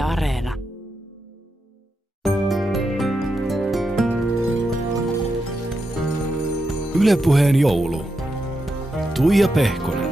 Yle Areena. Ylepuheen joulu. Tuija Pehkonen.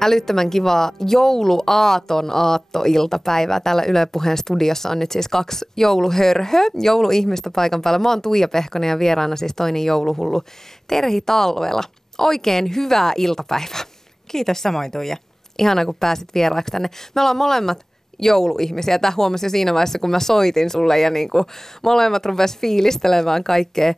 Älyttömän kivaa jouluaaton aattoiltapäivää. Täällä Yle Puheen studiossa on nyt siis kaksi jouluhörhö, jouluihmistä paikan päällä. Mä oon Tuija Pehkonen ja vieraana siis toinen jouluhullu Terhi Talvela. Oikein hyvää iltapäivää. Kiitos samoin Tuija. Ihana kun pääsit vieraaksi tänne. Me ollaan molemmat jouluihmisiä. Tämä huomasi jo siinä vaiheessa, kun mä soitin sulle ja niin kuin molemmat rupes fiilistelemään kaikkea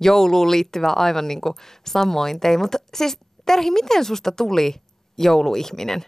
jouluun liittyvää aivan niin kuin samoin tein. Mutta siis Terhi, miten susta tuli jouluihminen?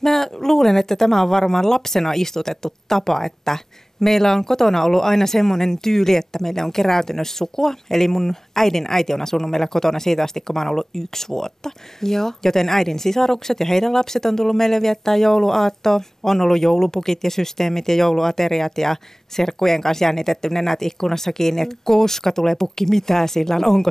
Mä luulen, että tämä on varmaan lapsena istutettu tapa, että meillä on kotona ollut aina semmoinen tyyli, että meille on keräytynyt sukua. Eli mun äidin äiti on asunut meillä kotona siitä asti, kun mä oon ollut yksi vuotta. Joo. Joten äidin sisarukset ja heidän lapset on tullut meille viettää jouluaattoa. On ollut joulupukit ja systeemit ja jouluateriat ja serkkujen kanssa jännitetty nenät ikkunassa kiinni, että koska tulee pukki, mitä sillä on, onko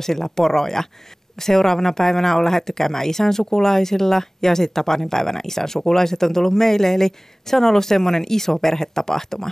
sillä poroja. Seuraavana päivänä on lähdetty käymään isän sukulaisilla ja sitten Tapanin päivänä isän sukulaiset on tullut meille. Eli se on ollut semmoinen iso perhetapahtuma.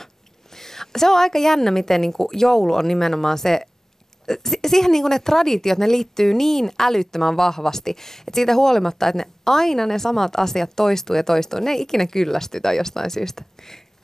Se on aika jännä, miten niin kuin joulu on nimenomaan se, si- siihen niin kuin ne traditiot, ne liittyy niin älyttömän vahvasti, että siitä huolimatta, että ne aina ne samat asiat toistuu ja toistuu, ne ei ikinä kyllästytä jostain syystä.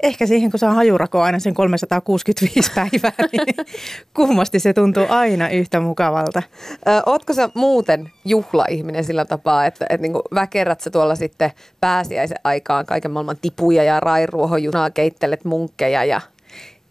Ehkä siihen, kun saa hajurakoa aina sen 365 päivää, niin kummasti se tuntuu aina yhtä mukavalta. Ö, ootko sä muuten juhlaihminen sillä tapaa, että, että niin väkerät sä tuolla sitten pääsiäisen aikaan kaiken maailman tipuja ja rairuohojunaa, keittelet munkkeja ja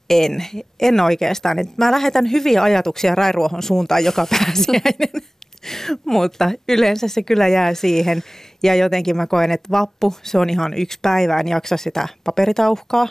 En, en oikeastaan. Mä lähetän hyviä ajatuksia Rairuohon suuntaan joka pääsiäinen, mutta yleensä se kyllä jää siihen. Ja jotenkin mä koen, että vappu, se on ihan yksi päivä, en jaksa sitä paperitauhkaa.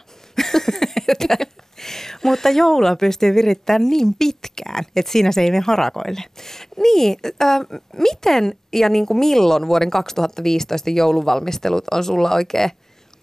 mutta joulua pystyy virittämään niin pitkään, että siinä se ei mene harakoille. Niin, ö, miten ja niin kuin milloin vuoden 2015 jouluvalmistelut on sulla oikein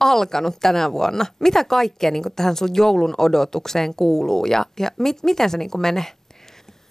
alkanut tänä vuonna? Mitä kaikkea niin kuin tähän sun joulun odotukseen kuuluu ja, ja mit, miten se niin kuin menee?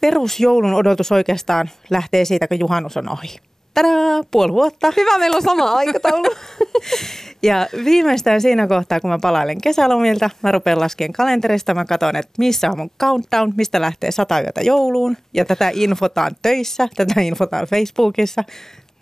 Perusjoulun odotus oikeastaan lähtee siitä, kun juhannus on ohi. Tadaa, puoli vuotta. Hyvä, meillä on sama aikataulu. Ja viimeistään siinä kohtaa, kun mä palailen kesälomilta, mä rupean laskemaan kalenterista, mä katson, että missä on mun countdown, mistä lähtee sata yötä jouluun. Ja tätä infotaan töissä, tätä infotaan Facebookissa.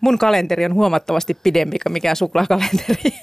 Mun kalenteri on huomattavasti pidempi kuin mikään suklaakalenteri.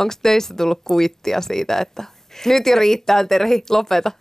Onko töissä tullut kuittia siitä, että nyt jo riittää Terhi, lopeta.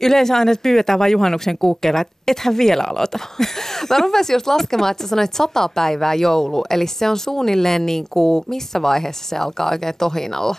Yleensä aina pyydetään vain juhannuksen kuukkeella, että ethän vielä aloita. Mä rupesin just laskemaan, että sä sanoit sata päivää joulu, eli se on suunnilleen niin kuin, missä vaiheessa se alkaa oikein tohinalla?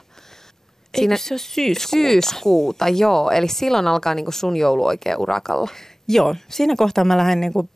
Eikö se ole syyskuuta? Syyskuuta, joo. Eli silloin alkaa niin kuin sun joulu oikein urakalla. Joo, siinä kohtaa mä lähden niin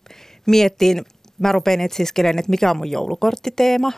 miettiin, mä rupean etsiskelemään, että mikä on mun joulukorttiteema,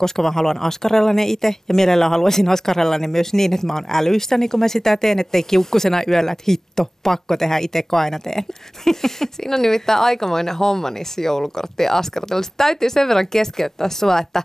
koska mä haluan askarella ne itse. Ja mielellään haluaisin askarella ne myös niin, että mä oon älyistä, niin kun mä sitä teen, ettei kiukkusena yöllä, että hitto, pakko tehdä itse, kun aina teen. Siinä on nimittäin aikamoinen homma niissä joulukorttien askarteluissa. Täytyy sen verran keskeyttää sua, että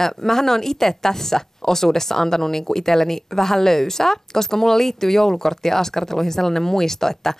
äh, mähän on itse tässä osuudessa antanut niin kuin itselleni vähän löysää, koska mulla liittyy joulukorttien askarteluihin sellainen muisto, että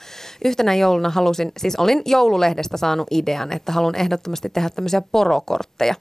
yhtenä jouluna halusin, siis olin joululehdestä saanut idean, että haluan ehdottomasti tehdä tämmöisiä porokortteja.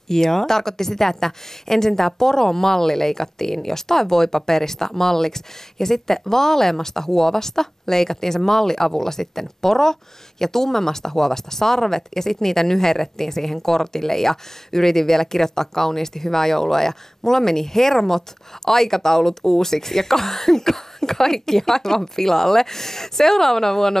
Joo. Tarkoitti sitä, että ensin tämä poron malli leikattiin jostain voipaperista malliksi ja sitten vaaleammasta huovasta leikattiin sen malliavulla sitten poro ja tummemmasta huovasta sarvet ja sitten niitä nyherrettiin siihen kortille ja yritin vielä kirjoittaa kauniisti hyvää joulua ja mulla meni hermot, aikataulut uusiksi ja ka- ka- kaikki aivan pilalle. Seuraavana vuonna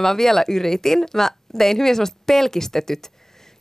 mä vielä yritin. Mä tein hyvin semmoiset pelkistetyt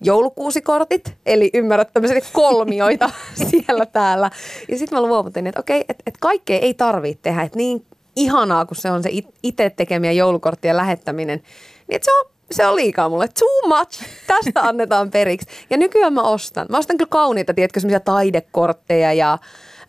joulukuusikortit, eli ymmärrät tämmöisiä kolmioita siellä täällä. Ja sitten mä luovutin, että okei, että et kaikkea ei tarvitse tehdä, että niin ihanaa kun se on se itse tekemiä joulukorttien lähettäminen, niin että se on se on liikaa mulle. Too much. Tästä annetaan periksi. Ja nykyään mä ostan. Mä ostan kyllä kauniita, tiedätkö, semmoisia taidekortteja ja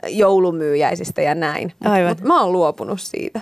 joulumyyjäisistä ja näin. Mutta mä oon luopunut siitä.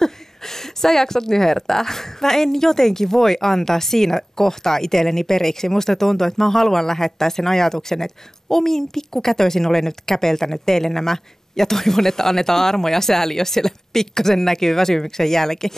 Sä jaksat nyhertää. Mä en jotenkin voi antaa siinä kohtaa itselleni periksi. Musta tuntuu, että mä haluan lähettää sen ajatuksen, että omin pikkukätöisin olen nyt käpeltänyt teille nämä ja toivon, että annetaan armoja sääli, jos siellä pikkasen näkyy väsymyksen jälki.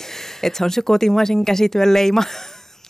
Että se on se kotimaisen käsityön leima.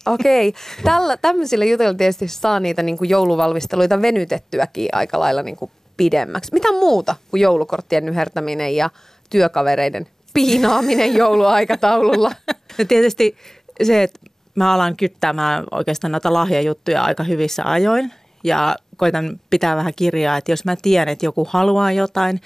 Okei. Tällä, tämmöisillä jutuilla tietysti saa niitä niin kuin jouluvalmisteluita venytettyäkin aika lailla niin kuin pidemmäksi. Mitä muuta kuin joulukorttien nyhertäminen ja työkavereiden piinaaminen jouluaikataululla? No tietysti se, että mä alan kyttämään oikeastaan noita lahjajuttuja aika hyvissä ajoin ja koitan pitää vähän kirjaa, että jos mä tiedän, että joku haluaa jotain,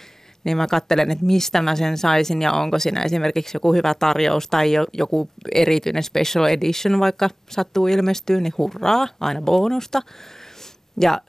niin mä katselen, että mistä mä sen saisin ja onko siinä esimerkiksi joku hyvä tarjous tai joku erityinen special edition vaikka sattuu ilmestyä, niin hurraa, aina bonusta. Ja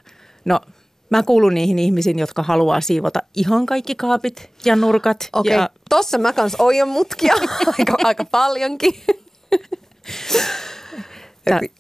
no Mä kuulun niihin ihmisiin, jotka haluaa siivota ihan kaikki kaapit ja nurkat. Okei, okay. ja... tossa mä kans oion mutkia aika, aika paljonkin.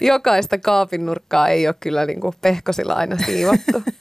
Jokaista kaapin nurkkaa ei ole kyllä niin kuin pehkosilla aina siivottu.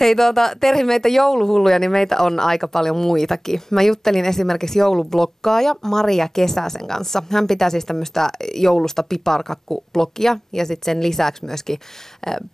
Hei tuota, Terhi, meitä jouluhulluja, niin meitä on aika paljon muitakin. Mä juttelin esimerkiksi joulublokkaaja Maria Kesäsen kanssa. Hän pitää siis tämmöistä joulusta piparkakku-blogia ja sitten sen lisäksi myöskin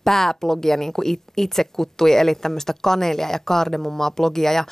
pääblogia, niin kuin itse kuttui, eli tämmöistä kanelia ja kardemummaa blogia. Ja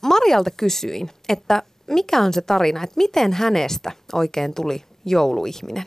Marialta kysyin, että mikä on se tarina, että miten hänestä oikein tuli jouluihminen?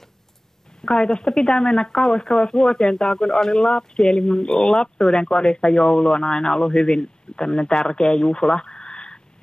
Kai tästä pitää mennä kauas kauas vuosien taa, kun olin lapsi. Eli mun lapsuuden kodissa joulu on aina ollut hyvin tämmöinen tärkeä juhla,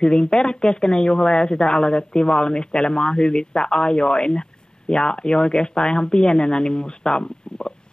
hyvin perhekeskeinen juhla ja sitä aloitettiin valmistelemaan hyvissä ajoin. Ja jo oikeastaan ihan pienenä niin musta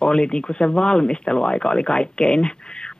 oli niin kuin se valmisteluaika oli kaikkein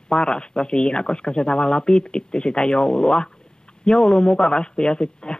parasta siinä, koska se tavallaan pitkitti sitä joulua, joulua mukavasti ja sitten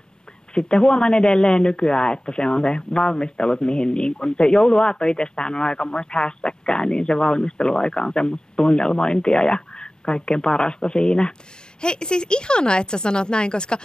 sitten huomaan edelleen nykyään, että se on se valmistelut, mihin niin kun, se jouluaatto itsessään on aika muista hässäkkää, niin se valmisteluaika on semmoista tunnelmointia ja kaikkein parasta siinä. Hei, siis ihanaa, että sä sanot näin, koska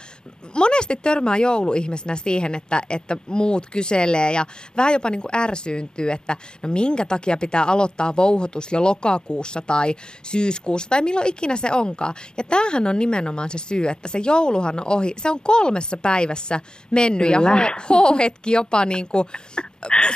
monesti törmää jouluihmisenä siihen, että, että muut kyselee ja vähän jopa niin kuin ärsyyntyy, että no minkä takia pitää aloittaa vouhotus jo lokakuussa tai syyskuussa tai milloin ikinä se onkaan. Ja tämähän on nimenomaan se syy, että se jouluhan on ohi. Se on kolmessa päivässä mennyt Kyllä. ja H-hetki jopa niin kuin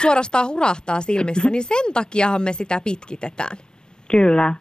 suorastaan hurahtaa silmissä, niin sen takiahan me sitä pitkitetään. Kyllä,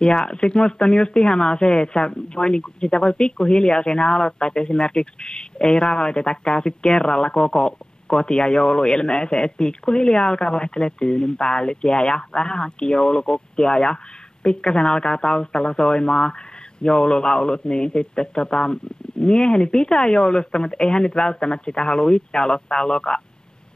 ja sitten musta on just ihanaa se, että voi, niin, sitä voi pikkuhiljaa siinä aloittaa, että esimerkiksi ei rauhoitetäkään sit kerralla koko kotia jouluilmeeseen, että pikkuhiljaa alkaa vaihtele tyynyn päällytiä ja vähän hankki joulukukkia ja pikkasen alkaa taustalla soimaan joululaulut, niin sitten tota, mieheni pitää joulusta, mutta ei hän nyt välttämättä sitä halua itse aloittaa loka,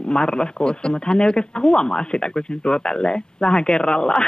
marraskuussa, mutta hän ei oikeastaan huomaa sitä, kun sen tuo tälleen vähän kerrallaan.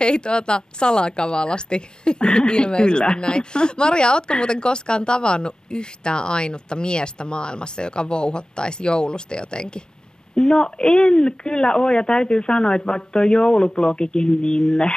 Hei tuota, salakavalasti ilmeisesti Kyllä. näin. Maria, ootko muuten koskaan tavannut yhtään ainutta miestä maailmassa, joka vouhottaisi joulusta jotenkin? No en kyllä ole ja täytyy sanoa, että vaikka tuo joulublogikin, niin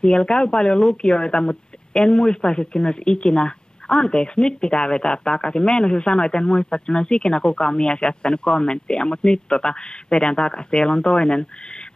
siellä käy paljon lukijoita, mutta en muistaisi, että myös ikinä anteeksi, nyt pitää vetää takaisin. Meinasin sanoa, että en muista, että olisi ikinä kukaan mies jättänyt kommenttia, mutta nyt tota, vedän takaisin. Siellä on toinen,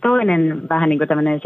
toinen vähän niin kuin tämmöinen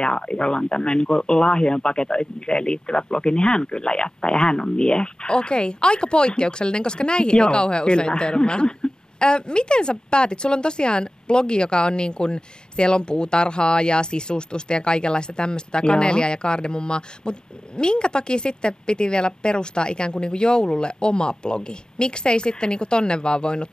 ja jolla on tämmöinen niin lahjojen paketoimiseen liittyvä blogi, niin hän kyllä jättää ja hän on mies. Okei, okay. aika poikkeuksellinen, koska näihin Joo, ei kauhean usein törmää. Ö, miten sä päätit? Sulla on tosiaan blogi, joka on niin kuin, siellä on puutarhaa ja sisustusta ja kaikenlaista tämmöistä, tai kanelia Joo. ja kardemummaa. Mutta minkä takia sitten piti vielä perustaa ikään kuin, niin kuin joululle oma blogi? Miksei sitten niin kuin tonne vaan voinut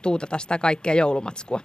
tuutata sitä kaikkea joulumatskua?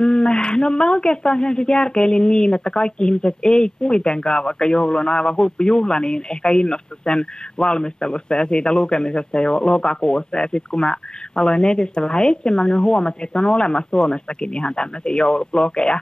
Mm, no mä oikeastaan sen sitten järkeilin niin, että kaikki ihmiset ei kuitenkaan, vaikka joulu on aivan huippujuhla, niin ehkä innostu sen valmistelusta ja siitä lukemisesta jo lokakuussa. Ja sitten kun mä aloin netistä vähän etsimään, niin huomasin, että on olemassa Suomessakin ihan tämmöisiä joulublogeja.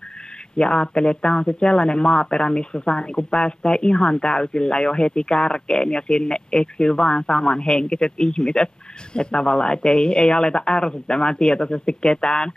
Ja ajattelin, että tämä on sitten sellainen maaperä, missä saa niinku päästä ihan täysillä jo heti kärkeen ja sinne eksyy vain samanhenkiset ihmiset. Että tavallaan, että ei, ei aleta ärsyttämään tietoisesti ketään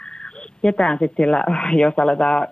ketään sitten sillä, jos aletaan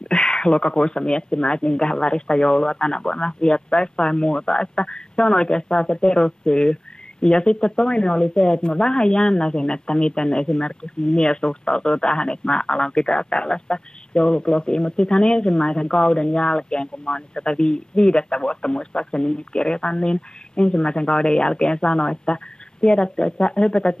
lokakuussa miettimään, että minkähän väristä joulua tänä vuonna viettäisi tai muuta. Että se on oikeastaan se perussyy. Ja sitten toinen oli se, että mä vähän jännäsin, että miten esimerkiksi mies suhtautuu tähän, että mä alan pitää tällaista joulublogia. Mutta sitten ensimmäisen kauden jälkeen, kun mä oon tätä viidettä vuotta muistaakseni nyt kirjoitan, niin ensimmäisen kauden jälkeen sanoi, että tiedätkö, että sä höpötät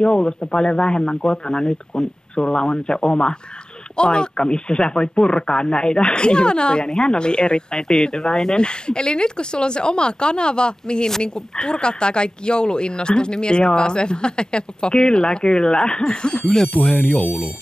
joulusta paljon vähemmän kotona nyt, kun sulla on se oma oma... paikka, missä sä voit purkaa näitä Ihanaa. juttuja, niin hän oli erittäin tyytyväinen. Eli nyt kun sulla on se oma kanava, mihin niin kuin purkattaa kaikki jouluinnostus, niin mies pääsee vähän helpommin. Kyllä, kyllä. Ylepuheen joulu.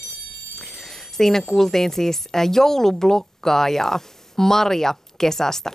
Siinä kuultiin siis äh, joulublokkaaja Maria kesästä.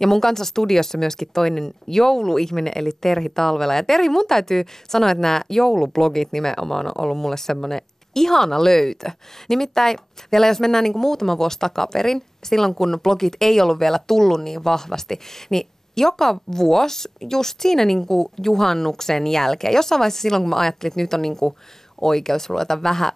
Ja mun kanssa studiossa myöskin toinen jouluihminen, eli Terhi Talvela. Ja Terhi, mun täytyy sanoa, että nämä joulublogit nimenomaan on ollut mulle semmoinen ihana löytö. Nimittäin vielä jos mennään niin kuin muutama vuosi takaperin, silloin kun blogit ei ollut vielä tullut niin vahvasti, niin joka vuosi just siinä niin kuin juhannuksen jälkeen, jossain vaiheessa silloin kun mä ajattelin, että nyt on niin kuin oikeus ruveta vähän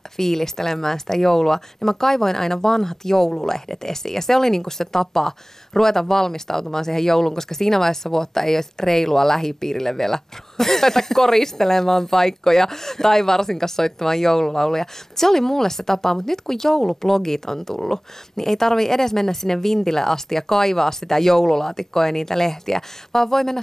fiilistelemään sitä joulua, niin mä kaivoin aina vanhat joululehdet esiin. Ja se oli niin kuin se tapa ruveta valmistautumaan siihen jouluun, koska siinä vaiheessa vuotta ei olisi reilua lähipiirille vielä ruveta koristelemaan paikkoja tai varsinkaan soittamaan joululauluja. Se oli mulle se tapa, mutta nyt kun joulublogit on tullut, niin ei tarvi edes mennä sinne vintille asti ja kaivaa sitä joululaatikkoa ja niitä lehtiä, vaan voi mennä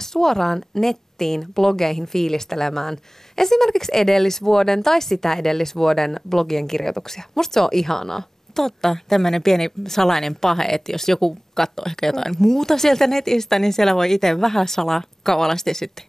suoraan nettiin blogeihin fiilistelemään esimerkiksi edellisvuoden tai sitä edellisvuoden blogien kirjoituksia. Musta se on ihanaa. Totta, tämmöinen pieni salainen pahe, että jos joku katsoo ehkä jotain muuta sieltä netistä, niin siellä voi itse vähän salakavalasti sitten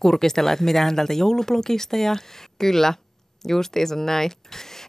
kurkistella, että mitä hän tältä joulublogista. Ja... Kyllä, justiinsa näin.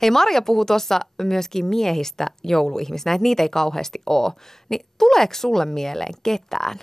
Hei, Maria puhuu tuossa myöskin miehistä jouluihmisinä, että niitä ei kauheasti ole. Niin tuleeko sulle mieleen ketään?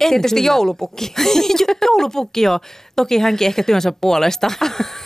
En Tietysti kyllä. joulupukki. joulupukki joo. Toki hänkin ehkä työnsä puolesta.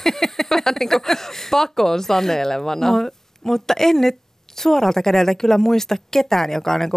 Vähän niin kuin pakoon sanelemana. Mu- mutta en nyt suoralta kädeltä kyllä muista ketään, joka niin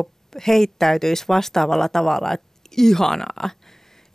heittäytyisi vastaavalla tavalla, että ihanaa.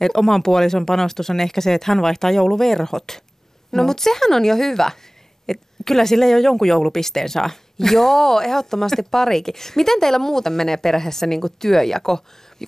Et oman puolison panostus on ehkä se, että hän vaihtaa jouluverhot. No, mutta sehän on jo hyvä. Et kyllä sille jo jonkun joulupisteen saa. Joo, ehdottomasti parikin. Miten teillä muuten menee perheessä niin työjako,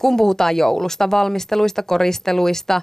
kun puhutaan joulusta, valmisteluista, koristeluista,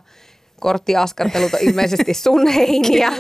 korttiaskartelut on ilmeisesti sun heiniä.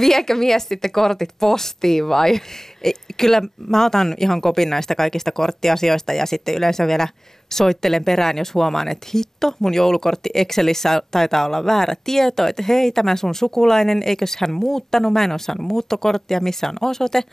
Viekö mies sitten kortit postiin vai? Ei, Kyllä mä otan ihan kopin näistä kaikista korttiasioista ja sitten yleensä vielä soittelen perään, jos huomaan, että hitto, mun joulukortti Excelissä taitaa olla väärä tieto, että hei, tämä sun sukulainen, eikös hän muuttanut, mä en ole saanut muuttokorttia, missä on osoite.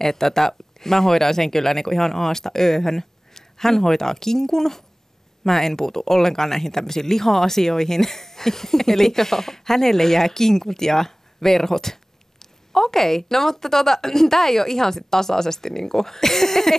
Että tota, mä hoidan sen kyllä niin kuin ihan aasta ööhön. Hän hoitaa kinkun. Mä en puutu ollenkaan näihin tämmöisiin liha-asioihin. Eli hänelle jää kinkut ja verhot. Okei, no mutta tuota, tämä ei ole ihan sit tasaisesti niin kuin,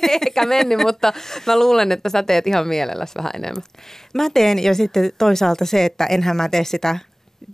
eikä mennyt, mutta mä luulen, että sä teet ihan mielelläsi vähän enemmän. Mä teen ja sitten toisaalta se, että enhän mä tee sitä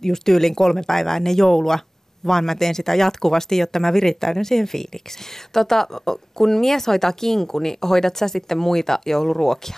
just tyylin kolme päivää ennen joulua, vaan mä teen sitä jatkuvasti, jotta mä virittäydyn siihen fiilikseen. Tota, kun mies hoitaa kinku, niin hoidat sä sitten muita jouluruokia?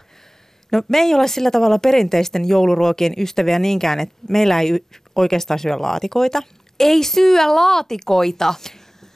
No me ei ole sillä tavalla perinteisten jouluruokien ystäviä niinkään, että meillä ei oikeastaan syö laatikoita. Ei syö laatikoita.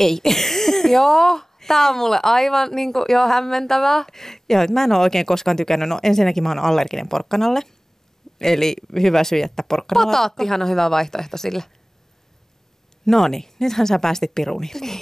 Ei. Joo, tämä on mulle aivan niin kuin, jo hämmentävää. Joo, mä en ole oikein koskaan tykännyt. No ensinnäkin mä oon allerginen porkkanalle. Eli hyvä syy, että porkkanalla... Pataattihan on hyvä vaihtoehto sille. No niin, nythän sä päästit piruun irti.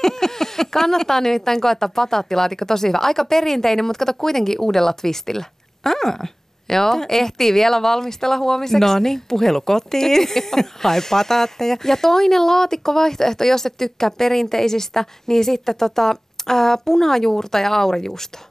Kannattaa nimittäin koettaa pataattilaatikko tosi hyvä. Aika perinteinen, mutta kato kuitenkin uudella twistillä. Ah, Joo, ehtii vielä valmistella huomiseksi. no niin, puhelu kotiin. Hai pataatteja. Ja toinen laatikkovaihtoehto, jos et tykkää perinteisistä, niin sitten tota, ää, punajuurta ja aurejuustoa.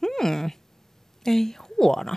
Hmm. Ei huono.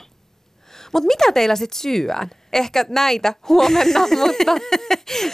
Mutta mitä teillä sitten syöään? Ehkä näitä huomenna, mutta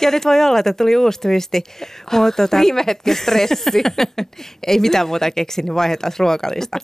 Ja nyt voi olla, että tuli uusi twisti. Mutta tota, viime hetken stressi. ei mitään muuta keksi, niin vaihdetaan ruokalista.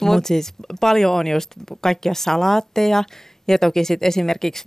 Mutta siis paljon on just kaikkia salaatteja. Ja toki sitten esimerkiksi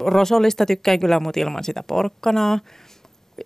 rosollista tykkään kyllä, mutta ilman sitä porkkanaa.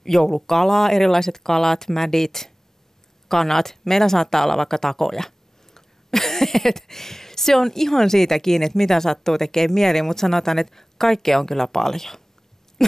Joulukalaa, erilaiset kalat, mädit, kanat. Meillä saattaa olla vaikka takoja. Se on ihan siitä kiinni, että mitä sattuu tekemään mieli, mutta sanotaan, että kaikkea on kyllä paljon.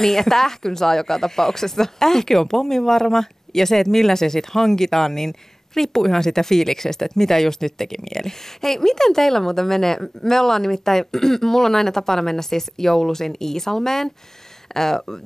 niin, että ähkyn saa joka tapauksessa. Ähky on pommin varma ja se, että millä se sitten hankitaan, niin riippuu ihan sitä fiiliksestä, että mitä just nyt teki mieli. Hei, miten teillä muuten menee? Me ollaan nimittäin, mulla on aina tapana mennä siis joulusin Iisalmeen.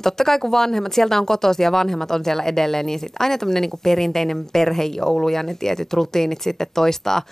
Totta kai kun vanhemmat, sieltä on kotoisia ja vanhemmat on siellä edelleen, niin sit aina tämmöinen niin perinteinen perhejoulu ja ne tietyt rutiinit sitten toistaa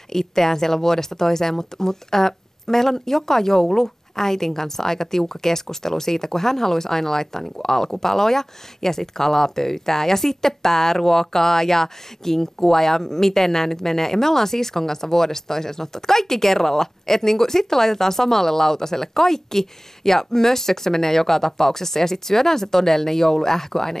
itseään siellä vuodesta toiseen. Mutta mut, ö, meillä on joka joulu äitin kanssa aika tiukka keskustelu siitä, kun hän haluaisi aina laittaa niin kuin alkupaloja ja sitten kalapöytää ja sitten pääruokaa ja kinkkua ja miten nämä nyt menee. Ja me ollaan siskon kanssa vuodesta toiseen sanottu, että kaikki kerralla. Että niin sitten laitetaan samalle lautaselle kaikki ja mössöksi se menee joka tapauksessa ja sitten syödään se todellinen jouluähky aina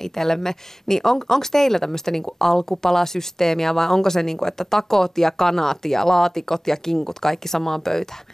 itsellemme. Niin on, onko teillä tämmöistä niin alkupalasysteemiä vai onko se niin kuin, että takot ja kanat ja laatikot ja kinkut kaikki samaan pöytään?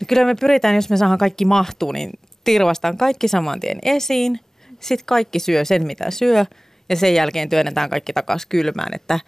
No kyllä me pyritään, jos me saadaan kaikki mahtuu, niin tirvastaan kaikki saman tien esiin. Sitten kaikki syö sen, mitä syö ja sen jälkeen työnnetään kaikki takaisin kylmään, että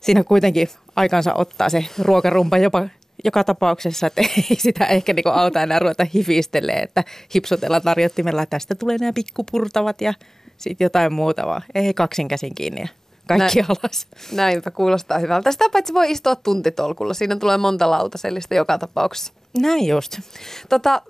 siinä kuitenkin aikansa ottaa se ruokarumpa jopa joka tapauksessa, että ei sitä ehkä niin auta enää ruveta hifistelee, että hipsotella tarjottimella, tästä tulee nämä pikkupurtavat ja sitten jotain muuta vaan. Ei kaksin käsin kiinni ja kaikki Näin, alas. Näinpä, kuulostaa hyvältä. Sitä paitsi voi istua tuntitolkulla. Siinä tulee monta lautasellista joka tapauksessa. Näin just. Tota,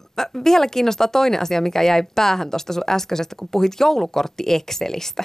vielä kiinnostaa toinen asia, mikä jäi päähän tuosta sun äskeisestä, kun puhuit joulukortti Excelistä.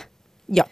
Joo.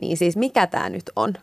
Niin siis mikä tämä nyt on?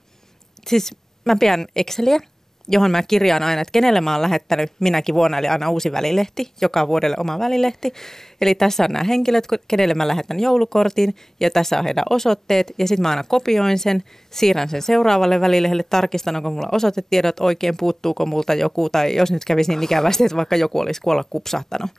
Siis mä pidän Exceliä johon mä kirjaan aina, että kenelle mä oon lähettänyt minäkin vuonna, eli aina uusi välilehti, joka vuodelle oma välilehti. Eli tässä on nämä henkilöt, kenelle mä lähetän joulukortin, ja tässä on heidän osoitteet, ja sitten mä aina kopioin sen, siirrän sen seuraavalle välilehdelle, tarkistan, onko mulla osoitetiedot oikein, puuttuuko multa joku, tai jos nyt kävisi niin ikävästi, että vaikka joku olisi kuolla kupsahtanut.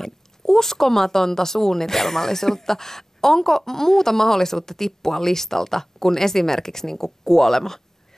Niin. Uskomatonta suunnitelmallisuutta. Onko muuta mahdollisuutta tippua listalta kuin esimerkiksi niin kuin kuolema?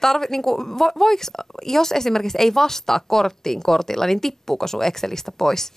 Tarvi, niin kuin, vo, voiks, jos esimerkiksi ei vastaa korttiin kortilla, niin tippuuko sun Excelistä pois?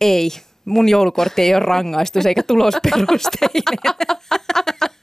Ei. Mun joulukortti ei ole rangaistus eikä tulosperusteinen.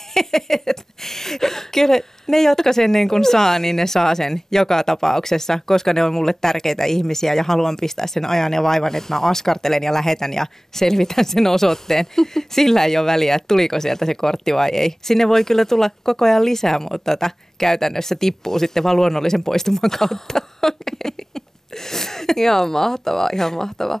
Kyllä ne, jotka sen niin kun saa, niin ne saa sen joka tapauksessa, koska ne on mulle tärkeitä ihmisiä ja haluan pistää sen ajan ja vaivan, että mä askartelen ja lähetän ja selvitän sen osoitteen. Sillä ei ole väliä, että tuliko sieltä se kortti vai ei. Sinne voi kyllä tulla koko ajan lisää, mutta tota, käytännössä tippuu sitten vaan luonnollisen poistuman kautta. ihan mahtavaa, ihan mahtavaa.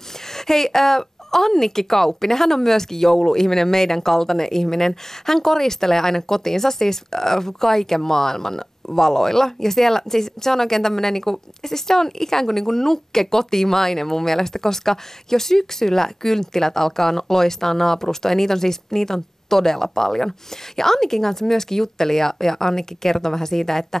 Hei, äh, Annikki Kauppinen, hän on myöskin jouluihminen, meidän kaltainen ihminen. Hän koristelee aina kotiinsa siis äh, kaiken maailman valoilla. Ja siellä, siis se on oikein tämmöinen, niin siis se on ikään kuin, niin kuin nukke kotimainen mun mielestä, koska jo syksyllä kynttilät alkaa loistaa naapurustoa ja niitä on siis, niitä on todella paljon. Ja Annikin kanssa myöskin jutteli ja, ja Annikki kertoi vähän siitä, että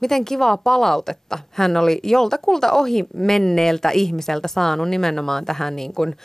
miten kivaa palautetta hän oli joltakulta ohi menneeltä ihmiseltä saanut nimenomaan tähän niin kuin,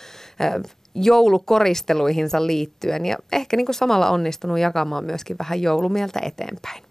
joulukoristeluihinsa liittyen ja ehkä niin kuin samalla onnistunut jakamaan myöskin vähän joulumieltä eteenpäin.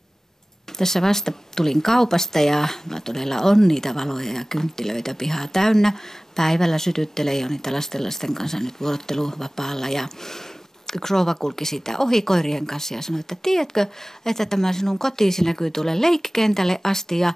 Tässä vasta tulin kaupasta ja todella on niitä valoja ja kynttilöitä pihaa täynnä. Päivällä sytyttelee jo niitä lastenlasten kanssa nyt vuorotteluvapaalla ja yksi rouva kulki sitä ohi koirien kanssa ja sanoi, että tiedätkö, että tämä sinun kotiisi näkyy tuolle leikkikentälle asti ja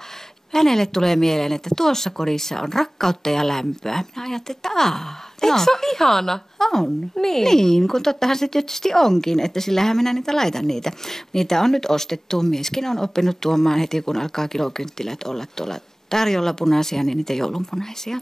hänelle tulee mieleen, että tuossa kodissa on rakkautta ja lämpöä. Minä ajattelin, että aah. Eikö no. se ole ihana? On. Niin. niin, kun tottahan se tietysti onkin, että sillähän minä niitä laitan niitä. Niitä on nyt ostettu. Mieskin on oppinut tuomaan heti, kun alkaa kilokynttilät olla tuolla tarjolla punaisia, niin niitä joulunpunaisia.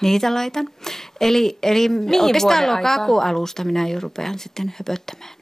Niitä laitan. Eli, eli oikeastaan lokakuun alusta minä jo rupean sitten höpöttämään.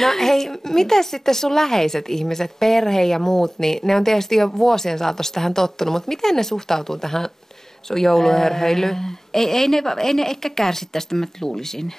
No hei, miten sitten sun läheiset ihmiset, perhe ja muut, niin ne on tietysti jo vuosien saatossa tähän tottunut, mutta miten ne suhtautuu tähän sun jouluhörhöilyyn? Ei, ei, ne, ei ne ehkä kärsi tästä, mä luulisin.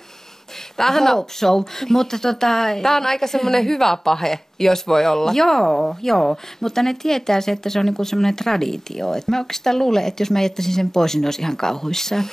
Tämähän Hope so. Mutta tota, Tämä on aika semmoinen hyvä pahe, jos voi olla. Joo, joo. Mutta ne tietää se, että se on niin semmoinen traditio. Et mä oikeastaan luulen, että jos mä jättäisin sen pois, niin olisi ihan kauhuissaan.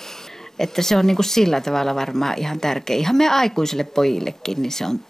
Että se on niin kuin sillä tavalla varmaan ihan tärkeä. Ihan me aikuisille pojillekin, niin se on,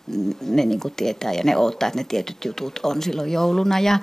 ne niin kuin tietää ja ne odottaa, että ne tietyt jutut on silloin jouluna. Ja,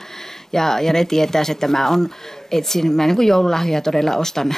ja, ja ne tietää, että mä on, etsin, mä niin kuin joululahjoja todella ostan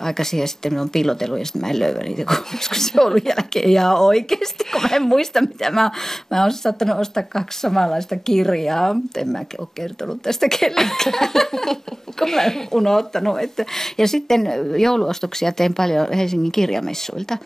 aikaisin ja sitten minä olen piilotellut ja sitten mä en löyä niitä, joskus joulun jälkeen ihan oikeasti, kun mä en muista mitä mä, mä olen saattanut ostaa kaksi samanlaista kirjaa, mutta en mä ole kertonut tästä kellekään, kun mä en unohtanut. Että. Ja sitten jouluostoksia teen paljon Helsingin kirjamessuilta.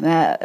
Mä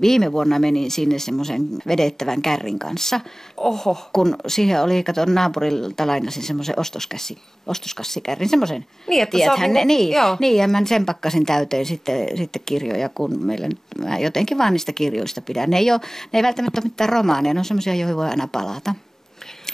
viime vuonna menin sinne semmoisen vedettävän kärrin kanssa. Oho. Kun siihen oli, kato naapurilta lainasin semmoisen ostoskassi, ostoskassikärrin, semmoisen. Niin, että Tiedäthän, ne, niin, joo. niin, ja mä sen pakkasin täyteen sitten, sitten kirjoja, kun meillä, mä jotenkin vaan niistä kirjoista pidän. Ne ei, ole, ne ei välttämättä ole mitään romaaneja, ne on semmoisia, joihin voi aina palata.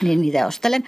Niin niitä ostelen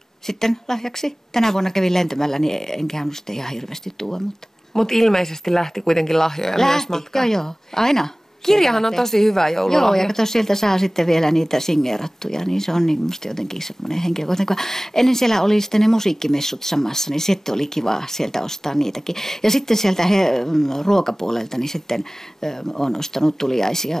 sitten lahjaksi. Tänä vuonna kävin lentämällä, niin enkä sitten ihan hirveästi tuo, mutta Mutta ilmeisesti lähti kuitenkin lahjoja myös Lähti, matkaan. joo joo, aina. Kirjahan on tosi hyvä Joo, joululahja. ja kato, sieltä saa sitten vielä niitä singeerattuja, niin se on niin musta jotenkin semmoinen henkilökohtainen. kun Ennen siellä oli sitten ne musiikkimessut samassa, niin sitten oli kiva sieltä ostaa niitäkin. Ja sitten sieltä he, mm, ruokapuolelta, niin sitten ö, on ostanut tuliaisia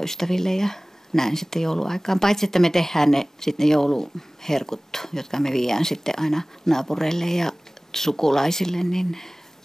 ystäville ja näin sitten jouluaikaan. Paitsi, että me tehdään ne sitten ne jouluherkut, jotka me viedään sitten aina naapureille ja sukulaisille, niin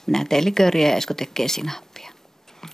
minä teen likööriä ja Esko tekee sinappia.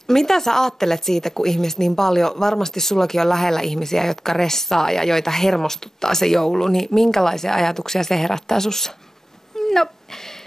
Mitä sä ajattelet siitä, kun ihmiset niin paljon, varmasti sullakin on lähellä ihmisiä, jotka ressaa ja joita hermostuttaa se joulu, niin minkälaisia ajatuksia se herättää sussa? No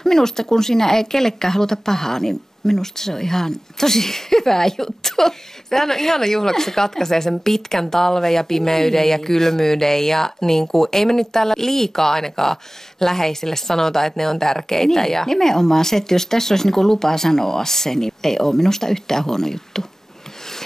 minusta kun sinä ei kellekään haluta pahaa, niin minusta se on ihan tosi hyvä juttu. Sehän on ihana juhla, kun se katkaisee sen pitkän talven ja pimeyden ja kylmyyden ja niin kuin, ei me nyt täällä liikaa ainakaan läheisille sanota, että ne on tärkeitä. Niin, ja... nimenomaan se, että jos tässä olisi niin lupa sanoa se, niin ei ole minusta yhtään huono juttu.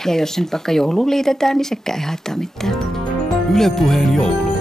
Ja jos se nyt vaikka jouluun liitetään, niin sekään ei haittaa mitään. Ylepuheen joulu.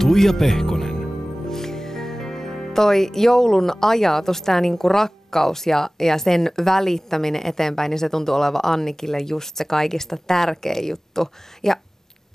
Tuija Pehkonen. Toi joulun ajatus, tämä niinku rakkaus ja, ja sen välittäminen eteenpäin, niin se tuntuu olevan Annikille just se kaikista tärkein juttu. Ja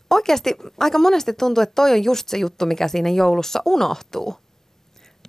oikeasti aika monesti tuntuu, että toi on just se juttu, mikä siinä joulussa unohtuu.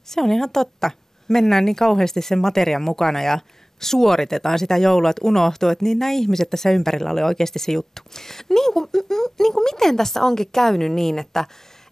Se on ihan totta. Mennään niin kauheasti sen materian mukana ja suoritetaan sitä joulua, että unohtuu, että niin nämä ihmiset tässä ympärillä oli oikeasti se juttu. Niin kuin, m- m- niin kuin miten tässä onkin käynyt niin, että,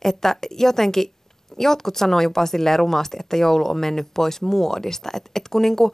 että jotenkin jotkut sanoo jopa silleen rumasti, että joulu on mennyt pois muodista. Et, et kun niin kuin,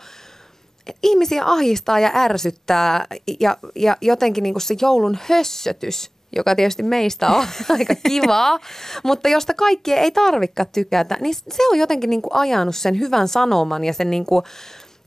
ihmisiä ahistaa ja ärsyttää ja, ja jotenkin niin kuin se joulun hössötys, joka tietysti meistä on aika kivaa, mutta josta kaikkien ei tarvikaan tykätä, niin se on jotenkin niin kuin ajanut sen hyvän sanoman ja sen, niin kuin,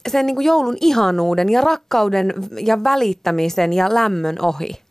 sen niin kuin joulun ihanuuden ja rakkauden ja välittämisen ja lämmön ohi.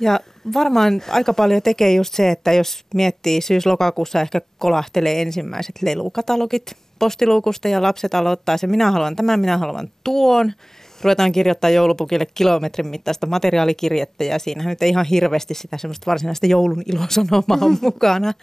Ja varmaan aika paljon tekee just se, että jos miettii syys-lokakuussa ehkä kolahtelee ensimmäiset lelukatalogit postiluukusta ja lapset aloittaa se, minä haluan tämän, minä haluan tuon. Ruvetaan kirjoittaa joulupukille kilometrin mittaista materiaalikirjettä ja siinähän nyt ei ihan hirveästi sitä semmoista varsinaista joulun ilosanomaa on mukana.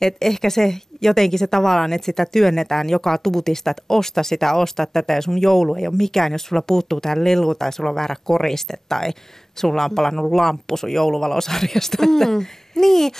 Et ehkä se jotenkin se tavallaan, että sitä työnnetään joka tuutista, että osta sitä, osta tätä ja sun joulu ei ole mikään, jos sulla puuttuu tämä lelu tai sulla on väärä koriste tai sulla on palannut lamppu sun jouluvalosarjasta. Mm. Niin,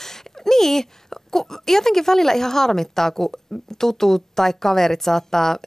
niin. Kun jotenkin välillä ihan harmittaa, kun tutut tai kaverit saattaa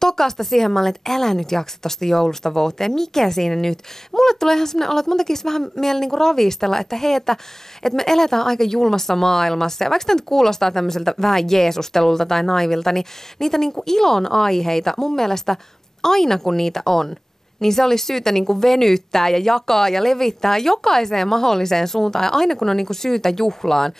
tokasta siihen malliin, että älä nyt jaksa tuosta joulusta vouhtia. Mikä siinä nyt? Mulle tulee ihan sellainen olo, että mun tekisi vähän mieli niin ravistella, että hei, että, että me eletään aika julmassa maailmassa. Ja vaikka tämä nyt kuulostaa tämmöiseltä vähän jeesustelulta tai naivilta, niin niitä niin kuin ilon aiheita mun mielestä aina kun niitä on – niin se olisi syytä niin kuin venyttää ja jakaa ja levittää jokaiseen mahdolliseen suuntaan. Ja aina kun on niin kuin syytä juhlaan,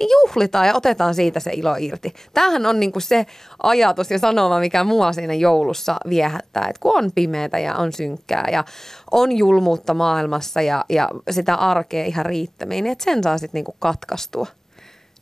niin juhlitaan ja otetaan siitä se ilo irti. Tämähän on niin kuin se ajatus ja sanoma, mikä mua siinä joulussa viehättää. Että kun on pimeätä ja on synkkää ja on julmuutta maailmassa ja, ja sitä arkea ihan riittämiin, niin että sen saa sitten niin kuin katkaistua.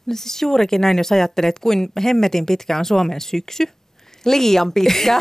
No siis juurikin näin, jos ajattelet, että kuin hemmetin pitkä on Suomen syksy. Liian pitkä.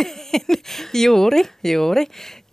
juuri, juuri.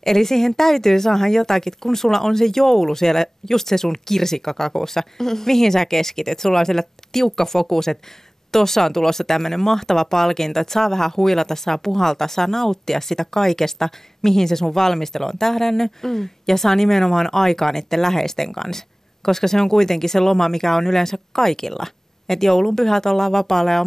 Eli siihen täytyy saada jotakin, kun sulla on se joulu siellä, just se sun kirsikkakakuussa, mm-hmm. mihin sä keskityt. Sulla on siellä tiukka fokus, että tuossa on tulossa tämmöinen mahtava palkinto, että saa vähän huilata, saa puhaltaa, saa nauttia sitä kaikesta, mihin se sun valmistelu on tähdännyt. Mm. Ja saa nimenomaan aikaa niiden läheisten kanssa, koska se on kuitenkin se loma, mikä on yleensä kaikilla. Että joulun pyhät ollaan vapaalla ja on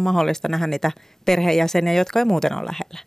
mahdollista nähdä niitä perheenjäseniä, jotka ei muuten ole lähellä.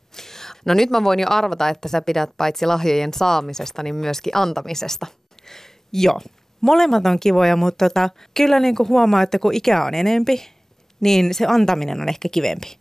No nyt mä voin jo arvata, että sä pidät paitsi lahjojen saamisesta, niin myöskin antamisesta. Joo, molemmat on kivoja, mutta tota, kyllä niin kuin huomaa, että kun ikä on enempi, niin se antaminen on ehkä kivempi.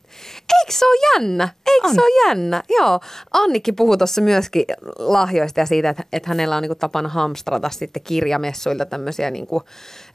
Eikö se ole jännä? Eikö on. se ole jännä? Joo. Annikki puhui tuossa myöskin lahjoista ja siitä, että, että hänellä on niin kuin tapana hamstrata sitten kirjamessuilta tämmöisiä niin kuin,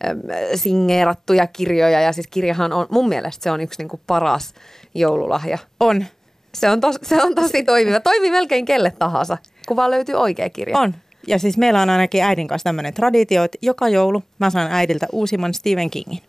äm, singeerattuja kirjoja. Ja siis kirjahan on, mun mielestä se on yksi niin kuin paras joululahja. On. Se on, tos, se on tosi toimiva. Toimii melkein kelle tahansa, kun vaan löytyy oikea kirja. On. Ja siis meillä on ainakin äidin kanssa tämmöinen traditio, että joka joulu mä saan äidiltä uusimman Stephen Kingin.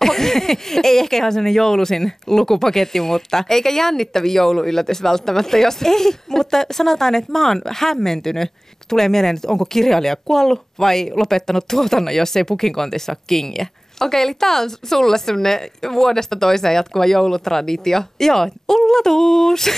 Ei ehkä ihan sellainen joulusin lukupaketti, mutta... Eikä jännittävi jouluyllätys välttämättä, jos... Ei, mutta sanotaan, että mä oon hämmentynyt. Tulee mieleen, että onko kirjailija kuollut vai lopettanut tuotannon, jos ei pukinkontissa ole kingiä. Okei, eli tämä on sulle semmoinen vuodesta toiseen jatkuva joulutraditio. Joo, ullatuus.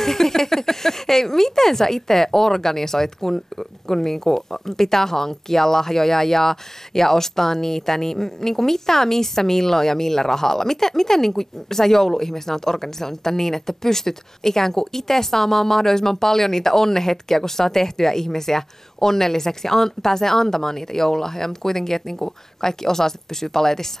Hei, miten sä itse organisoit, kun, kun niinku pitää hankkia lahjoja ja, ja ostaa niitä, niin, niinku mitä, missä, milloin ja millä rahalla? Miten, miten niinku sä jouluihmisenä oot organisoinut tämän niin, että pystyt ikään kuin itse saamaan mahdollisimman paljon niitä onnehetkiä, kun saa tehtyä ihmisiä onnelliseksi ja an, pääsee antamaan niitä joululahjoja, mutta kuitenkin, että niinku kaikki osaset pysyy paletissa,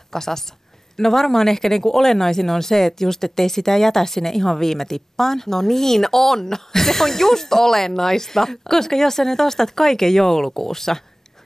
kasassa. No varmaan ehkä niin kuin olennaisin on se, että just ettei sitä jätä sinne ihan viime tippaan. No niin on. Se on just olennaista. Koska jos sä nyt ostat kaiken joulukuussa,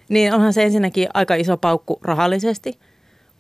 niin onhan se ensinnäkin aika iso paukku rahallisesti.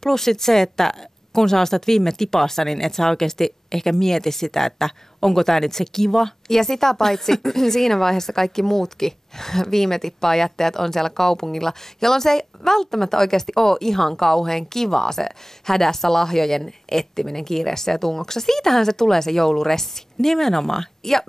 Plus sit se, että kun sä ostat viime tipassa, niin et sä oikeasti ehkä mieti sitä, että onko tämä nyt se kiva. Ja sitä paitsi siinä vaiheessa kaikki muutkin viime tippaa jättäjät on siellä kaupungilla, jolloin se ei välttämättä oikeasti ole ihan kauhean kivaa se hädässä lahjojen ettiminen kiireessä ja tungoksessa. Siitähän se tulee se jouluressi. Nimenomaan. Ja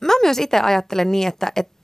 mä myös itse ajattelen niin, että, että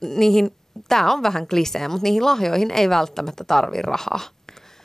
niihin, tämä on vähän klisee, mutta niihin lahjoihin ei välttämättä tarvi rahaa.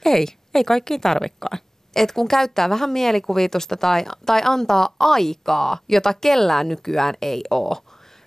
Ei, ei kaikkiin tarvikaan että kun käyttää vähän mielikuvitusta tai, tai antaa aikaa, jota kellään nykyään ei ole,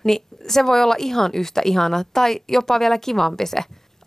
niin se voi olla ihan yhtä ihana tai jopa vielä kivampi se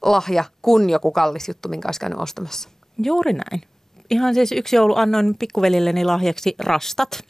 lahja kuin joku kallis juttu, minkä olisi käynyt ostamassa. Juuri näin. Ihan siis yksi joulu annoin pikkuvelilleni lahjaksi rastat.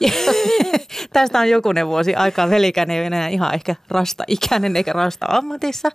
Tästä on jokunen vuosi aikaa. Velikäinen ei enää ihan ehkä rasta-ikäinen eikä rasta-ammatissa.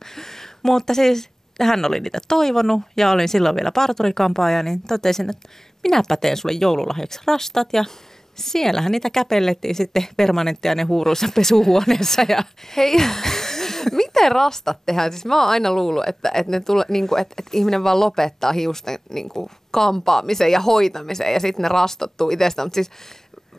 Mutta siis hän oli niitä toivonut ja olin silloin vielä parturikampaaja, niin totesin, että minäpä teen sulle joululahjaksi rastat ja siellähän niitä käpellettiin sitten permanenttia ne huuruissa pesuhuoneessa. Ja... Hei, miten rastat tehdään? Siis mä oon aina luullut, että, että, ne tule, niin kuin, että, että ihminen vaan lopettaa hiusten niin kuin, kampaamisen ja hoitamisen ja sitten ne rastottuu itsestään. Mutta siis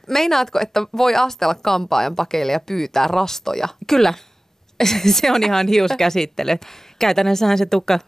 meinaatko, että voi astella kampaajan pakeille ja pyytää rastoja? Kyllä, se on ihan hiuskäsittely. Käytännössähän se tukka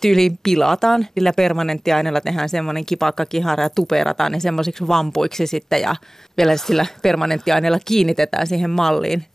tyyliin pilataan. Sillä permanenttiaineella tehdään semmoinen kipakka kihara ja tuperataan ne semmoisiksi vampuiksi sitten ja vielä sillä permanenttiaineella kiinnitetään siihen malliin.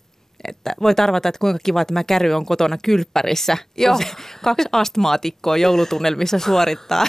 Että voi tarvata, että kuinka kiva tämä käry on kotona kylppärissä, Joo. kun se kaksi astmaatikkoa joulutunnelmissa suorittaa.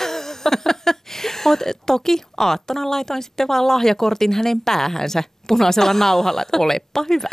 Mutta toki aattona laitoin sitten vaan lahjakortin hänen päähänsä punaisella nauhalla, että olepa hyvä.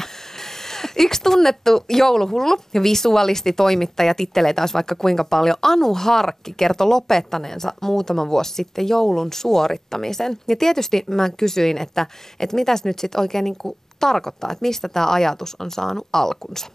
Yksi tunnettu jouluhullu ja visualisti, toimittaja, titteleitä olisi vaikka kuinka paljon. Anu Harkki kertoi lopettaneensa muutama vuosi sitten joulun suorittamisen. Ja tietysti mä kysyin, että, että mitäs nyt sitten oikein niin kuin tarkoittaa, että mistä tämä ajatus on saanut alkunsa.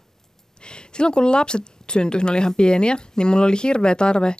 Silloin kun lapset syntyivät, ne oli ihan pieniä, niin mulla oli hirveä tarve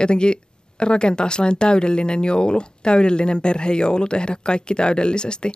jotenkin rakentaa sellainen täydellinen joulu, täydellinen perhejoulu, tehdä kaikki täydellisesti.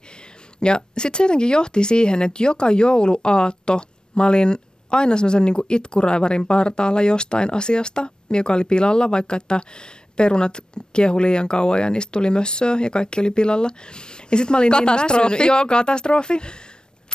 Ja sitten se jotenkin johti siihen, että joka jouluaatto mä olin aina semmoisen niin itkuraivarin partaalla jostain asiasta, joka oli pilalla, vaikka että perunat kiehu liian kauan ja niistä tuli mössöä ja kaikki oli pilalla. Ja sitten mä olin niin katastrofi. niin väsynyt. Joo, katastrofi.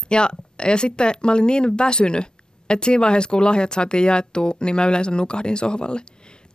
Ja, ja sitten mä olin niin väsynyt, että siinä vaiheessa kun lahjat saatiin jaettua, niin mä yleensä nukahdin sohvalle.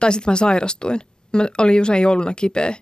Tai sitten mä sairastuin. Mä olin usein jouluna kipeä.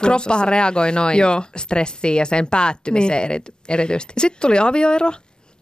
Kroppahan reagoi noin Joo. stressiin ja sen päättymiseen niin. erity, erityisesti. Sitten tuli avioero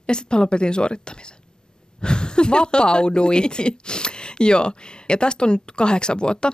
ja sitten mä lopetin suorittamisen. Vapauduit. niin. Joo. Ja tästä on nyt kahdeksan vuotta.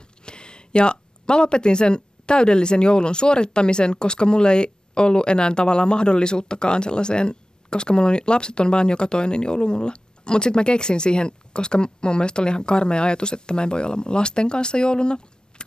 Ja mä lopetin sen täydellisen joulun suorittamisen, koska mulla ei ollut enää tavallaan mahdollisuuttakaan sellaiseen, koska mulla on, lapset on vain joka toinen joulu mulla. Mutta sitten mä keksin siihen, koska mun mielestä oli ihan karmea ajatus, että mä en voi olla mun lasten kanssa jouluna.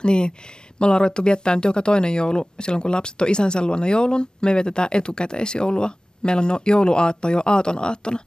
Niin me ollaan ruvettu viettää nyt joka toinen joulu silloin, kun lapset on isänsä luona joulun. Me vietetään etukäteisjoulua. Meillä on no jouluaatto jo aaton aattona.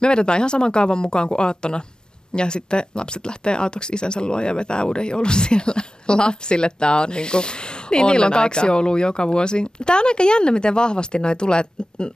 Me vedetään ihan saman kaavan mukaan kuin aattona – ja sitten lapset lähtee aatoksi isänsä luo ja vetää uuden joulun siellä. Lapsille tämä on niin kuin Niin, niillä on kaksi aika. joulua joka vuosi. Tämä on aika jännä, miten vahvasti noi tulee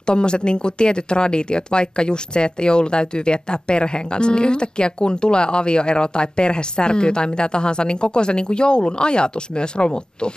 tuommoiset niin tietyt traditiot, vaikka just se, että joulu täytyy viettää perheen kanssa. Mm-hmm. Niin yhtäkkiä kun tulee avioero tai perhe särkyy mm. tai mitä tahansa, niin koko se niin kuin joulun ajatus myös romuttuu.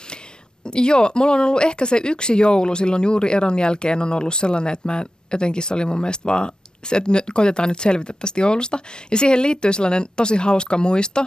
Joo, mulla on ollut ehkä se yksi joulu silloin juuri eron jälkeen on ollut sellainen, että mä jotenkin se oli mun mielestä vaan se, että nyt, koitetaan nyt selvitä tästä joulusta. Ja siihen liittyy sellainen tosi hauska muisto,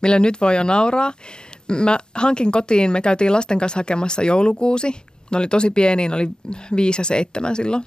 millä nyt voi jo nauraa. Mä hankin kotiin, me käytiin lasten kanssa hakemassa joulukuusi. Ne oli tosi pieni, ne oli viisi ja seitsemän silloin.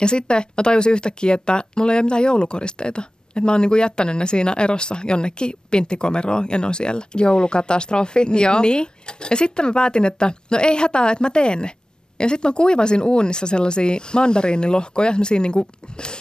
Ja sitten mä tajusin yhtäkkiä, että mulla ei ole mitään joulukoristeita. Että mä oon niin kuin jättänyt ne siinä erossa jonnekin pinttikomeroon ja ne on siellä. Joulukatastrofi. Joo. Niin. Ja sitten mä päätin, että no ei hätää, että mä teen ne. Ja sitten mä kuivasin uunissa sellaisia mandariinilohkoja, sellaisia niin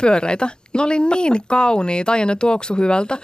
pyöreitä. Ne oli niin kauniita ja ne tuoksu hyvältä.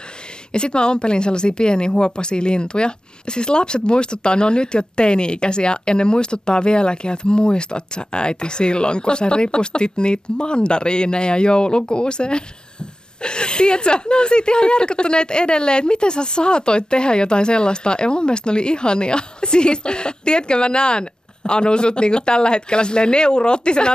Ja sitten mä ompelin sellaisia pieniä huopasia lintuja. Siis lapset muistuttaa, ne on nyt jo teini-ikäisiä ja ne muistuttaa vieläkin, että muistat sä äiti silloin, kun sä ripustit niitä mandariineja joulukuuseen. Tiedätkö, ne on siitä ihan järkyttyneet edelleen, että miten sä saatoit tehdä jotain sellaista. Ja mun mielestä ne oli ihania. Siis, tiedätkö, mä näen Anu sut niinku tällä hetkellä silleen neuroottisena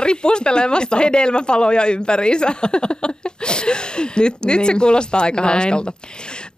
ripustelemassa hedelmäpaloja ympäriinsä. nyt, nyt se Niin. kuulostaa aika Näin. hauskalta.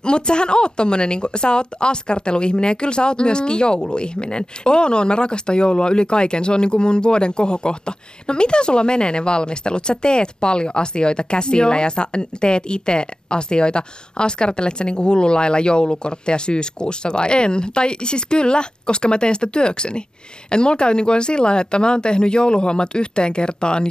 Mutta sähän oot tommonen, niinku, sä oot askarteluihminen ja kyllä sä oot mm. myöskin jouluihminen. Oon, oon. Mä rakastan joulua yli kaiken. Se on niin kuin mun vuoden kohokohta. No miten sulla menee ne valmistelut? Sä teet paljon asioita käsillä Joo. ja sä teet itse asioita. Askartelet sä niinku hullun lailla joulukortteja syyskuussa vai? En. Tai siis kyllä, koska mä teen sitä työkseni. Et mulla käy niin kuin sillä että mä oon tehnyt jouluhommat yhteen kertaan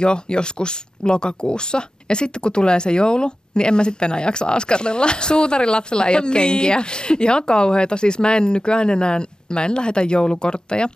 jo joskus lokakuussa. Ja sitten kun tulee se joulu, niin en mä sitten enää jaksa askartella. Suutarin lapsella ei ole kenkiä. Niin. Ihan kauheita. Siis mä en nykyään enää, mä en lähetä joulukortteja.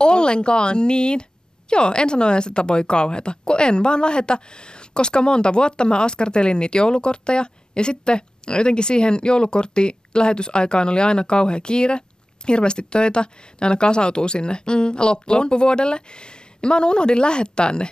Ollenkaan. Niin. Joo, en sano edes, että voi kauheata. Kun en vaan lähetä, koska monta vuotta mä askartelin niitä joulukortteja. Ja sitten jotenkin siihen joulukortti lähetysaikaan oli aina kauhea kiire. Hirveästi töitä. Ne aina kasautuu sinne Mm, loppuun. loppuvuodelle. Niin mä unohdin lähettää ne.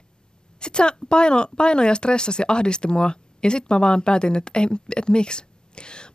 Sitten se paino, paino ja stressasi ahdisti mua. Ja sitten mä vaan päätin, että, ei, että miksi.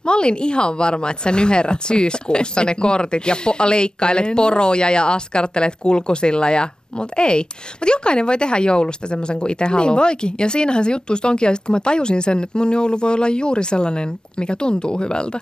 Mä olin ihan varma, että sä nyherrät syyskuussa ne kortit ja po- leikkailet En. poroja ja askartelet kulkusilla. Ja, mutta ei. Mutta jokainen voi tehdä joulusta semmoisen kuin itse Niin haluaa. voikin. Ja siinähän se juttu onkin. Ja sitten kun mä tajusin sen, että mun joulu voi olla juuri sellainen, mikä tuntuu hyvältä,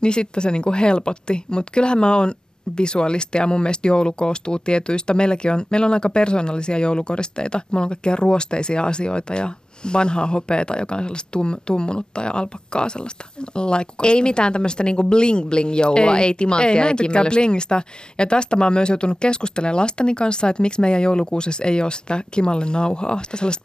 niin sitten se niinku helpotti. Mutta kyllähän mä oon visuaalisti ja mun mielestä joulu koostuu tietyistä. Meilläkin on, meillä on aika persoonallisia joulukoristeita. Meillä on kaikkia ruosteisia asioita ja vanhaa hopeeta, joka on sellaista tum, tummunutta ja alpakkaa sellaista laikukasta. Ei mitään tämmöistä niinku bling bling joulua, ei, ei timanttia ei, mä ja en tykkää blingistä. Ja tästä mä oon myös joutunut keskustelemaan lasteni kanssa, että miksi meidän joulukuusessa ei ole sitä kimalle nauhaa, sitä sellaista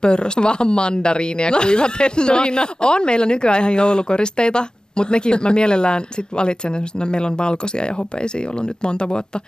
pörröstä. Vaan mandariinia kuivatettuina. No, on meillä nykyään ihan joulukoristeita, mutta nekin mä mielellään sit valitsen, no, meillä on valkoisia ja hopeisia ollut nyt monta vuotta,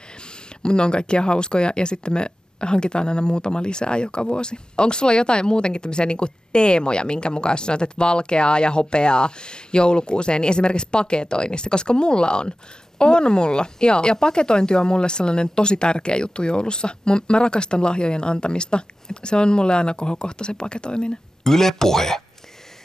mutta ne on kaikkia hauskoja ja sitten me hankitaan aina muutama lisää joka vuosi. Onko sulla jotain muutenkin tämmöisiä niinku teemoja, minkä mukaan jos sanot, että valkeaa ja hopeaa joulukuuseen, niin esimerkiksi paketoinnissa, koska mulla on. On mulla. Joo. Ja paketointi on mulle sellainen tosi tärkeä juttu joulussa. Mä rakastan lahjojen antamista. Se on mulle aina kohokohta se paketoiminen. Yle Puhe.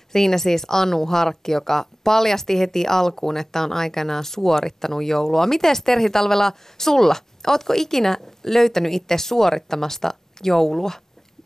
Siinä siis Anu Harkki, joka paljasti heti alkuun, että on aikanaan suorittanut joulua. Miten Terhi Talvela sulla? Ootko ikinä löytänyt itse suorittamasta joulua?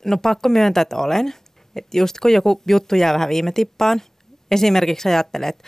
No pakko myöntää, että olen. Et just kun joku juttu jää vähän viime tippaan, esimerkiksi ajattelee, että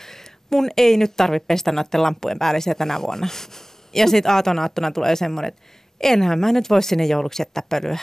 mun ei nyt tarvitse pestä noiden lamppujen päällisiä tänä vuonna. Ja sitten aaton aattona tulee semmoinen, että enhän mä nyt voi sinne jouluksi jättää pölyä.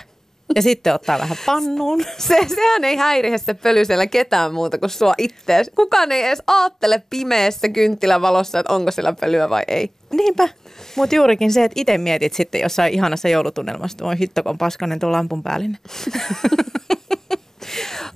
Ja sitten ottaa vähän pannuun. Se, sehän ei häirihe se pölysellä ketään muuta kuin sua ittees. Kukaan ei edes aattele pimeässä kynttilän valossa, että onko siellä pölyä vai ei. Niinpä. Mutta juurikin se, että itse mietit sitten jossain ihanassa joulutunnelmassa, että voi hitto, kun on paskanen tuo lampun päällinen.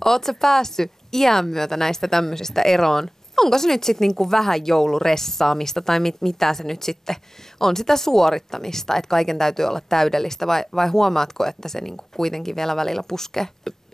Oletko päässyt iän myötä näistä tämmöisistä eroon? Onko se nyt sitten niinku vähän jouluressaamista tai mit, mitä se nyt sitten on sitä suorittamista, että kaiken täytyy olla täydellistä vai, vai huomaatko, että se niinku kuitenkin vielä välillä puskee?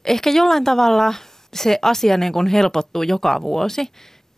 ehkä jollain tavalla se asia niin kuin helpottuu joka vuosi.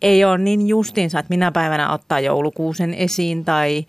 Ei ole niin justiinsa, että minä päivänä ottaa joulukuusen esiin tai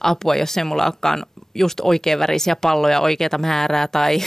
apua, jos ei mulla olekaan just oikein värisiä palloja oikeita määrää tai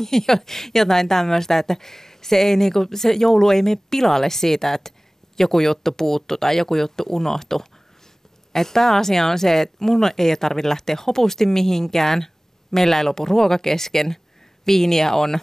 jotain tämmöistä, että se, ei niin kuin, se joulu ei mene pilalle siitä, että joku juttu puuttu tai joku juttu unohtu. Et pääasia on se, että mun ei tarvitse lähteä hopusti mihinkään. Meillä ei lopu ruoka kesken. Viiniä on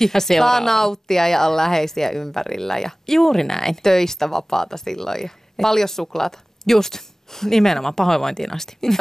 ja Saa seuraava. nauttia ja on läheisiä ympärillä ja Juuri näin. töistä vapaata silloin ja paljon suklaata. Just. Nimenomaan pahoinvointiin asti.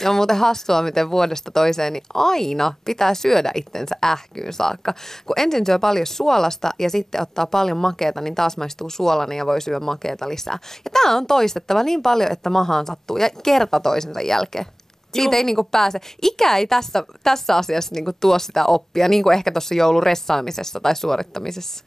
Se on muuten hassua, miten vuodesta toiseen niin aina pitää syödä itsensä ähkyyn saakka. Kun ensin syö paljon suolasta ja sitten ottaa paljon makeeta, niin taas maistuu suolainen ja voi syödä makeeta lisää. Ja tämä on toistettava niin paljon, että mahaan sattuu ja kerta toisensa jälkeen. Siitä ei niinku pääse. Ikä ei tässä, tässä asiassa niinku tuo sitä oppia, niin kuin ehkä tuossa jouluressaamisessa tai suorittamisessa.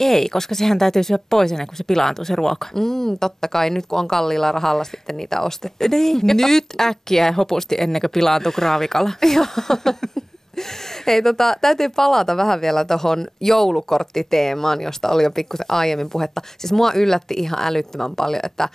Ei, koska sehän täytyy syödä pois ennen kuin se pilaantuu se ruoka. Mm, totta kai, nyt kun on kalliilla rahalla sitten niitä ostettu. Niin. Nyt äkkiä hopusti ennen kuin pilaantuu kraavikala. Hei, tota, täytyy palata vähän vielä tuohon joulukorttiteemaan, josta oli jo pikkusen aiemmin puhetta. Siis mua yllätti ihan älyttömän paljon, että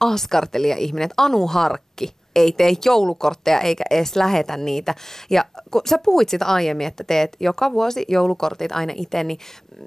askartelija ihminen, että Anu Harkki ei tee joulukortteja eikä edes lähetä niitä. Ja kun sä puhuit sitä aiemmin, että teet joka vuosi joulukortit aina itse, niin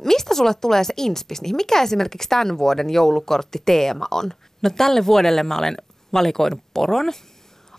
mistä sulle tulee se inspis? Niin mikä esimerkiksi tämän vuoden joulukorttiteema on? No tälle vuodelle mä olen valikoinut poron.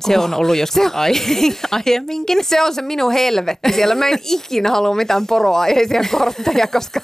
Se Oh, on ollut joskus se- ai- aiemminkin. Se on se minun helvetti siellä. Mä en ikinä halua mitään poroaiheisia kortteja, koska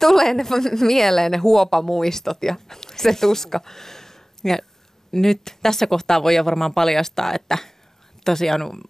tulee ne mieleen ne huopamuistot ja se tuska. Ja nyt tässä kohtaa voi jo varmaan paljastaa, että tosiaan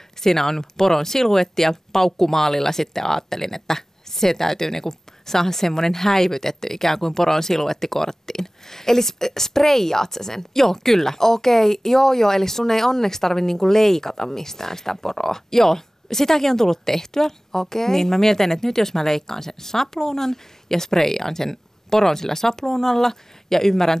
siinä on poron siluetti ja paukkumaalilla sitten ajattelin, että se täytyy niinku saada semmoinen häivytetty ikään kuin poron siluettikorttiin. Eli sp- spreijaat sä sen? Joo, kyllä. Okei, joo joo, eli sun ei onneksi tarvi niinku leikata mistään sitä poroa. Joo, sitäkin on tullut tehtyä. Okei. Niin mä mietin, että nyt jos mä leikkaan sen sapluunan ja spreijaan sen poron sillä sapluunalla ja ymmärrän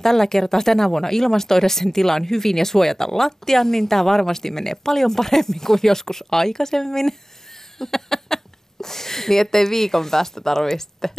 tällä kertaa tänä vuonna ilmastoida sen tilan hyvin ja suojata lattian, niin tämä varmasti menee paljon paremmin kuin joskus aikaisemmin. Niin ettei viikon päästä tarvii sitten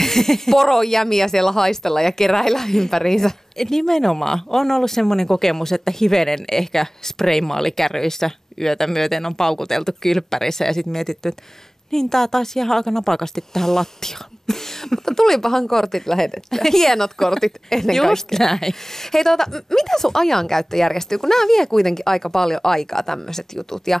porojämiä siellä haistella ja keräillä ympäriinsä. Nimenomaan. On ollut semmoinen kokemus, että hivenen ehkä spraymaalikärryissä yötä myöten on paukuteltu kylppärissä ja sitten mietitty, että niin tämä taisi jäädä aika napakasti tähän lattiaan. Mutta tulipahan kortit lähetettyä. Hienot kortit ennen Just kaikkea. näin. Hei tuota, m- miten sun ajankäyttö järjestyy? Kun nämä vie kuitenkin aika paljon aikaa tämmöiset jutut. Ja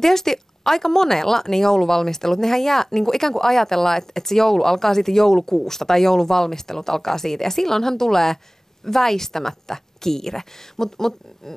tietysti aika monella niin jouluvalmistelut, nehän jää, niin kuin ikään kuin ajatellaan, että, että se joulu alkaa siitä joulukuusta tai jouluvalmistelut alkaa siitä. Ja silloinhan tulee väistämättä kiire. Mutta mut,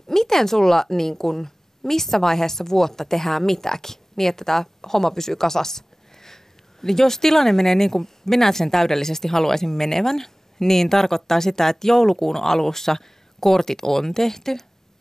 miten sulla, niin kuin, missä vaiheessa vuotta tehdään mitäkin, niin että tämä homma pysyy kasassa? Jos tilanne menee niin kuin minä sen täydellisesti haluaisin menevän, niin tarkoittaa sitä, että joulukuun alussa kortit on tehty,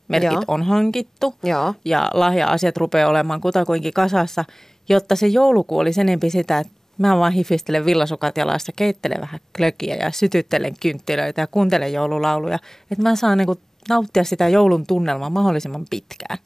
merkit Joo. on hankittu Joo. ja lahja-asiat rupeaa olemaan kutakuinkin kasassa, jotta se joulukuu olisi enempi sitä, että mä vaan hifistelen villasukat jalassa, keittelen vähän klökiä ja sytyttelen kynttilöitä ja kuuntelen joululauluja. Että mä saan niin kuin nauttia sitä joulun tunnelmaa mahdollisimman pitkään.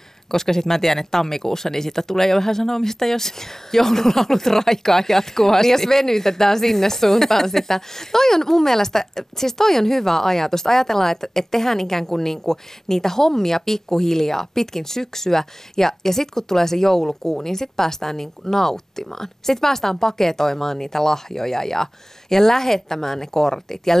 Koska sitten mä tiedän, että tammikuussa niin siitä tulee jo vähän sanomista, jos joululaulut raikaa jatkuvasti. Niin jos venytetään sinne suuntaan sitä. Toi on mun mielestä, siis toi on hyvä ajatus. Ajatellaan, että, että tehdään ikään kuin, niin kuin niitä hommia pikkuhiljaa pitkin syksyä. Ja, ja sitten kun tulee se joulukuu, niin sitten päästään niin kuin nauttimaan. Sitten päästään paketoimaan niitä lahjoja ja, ja lähettämään ne kortit ja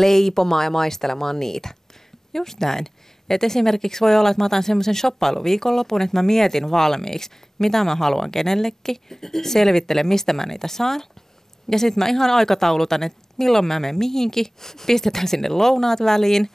leipomaan ja maistelemaan niitä. Just näin. Et esimerkiksi voi olla, että mä otan semmoisen shoppailuviikonlopun, että mä mietin valmiiksi, mitä mä haluan kenellekin, selvittelen, mistä mä niitä saan. Ja sitten mä ihan aikataulutan, että milloin mä menen mihinkin, pistetään sinne lounaat väliin,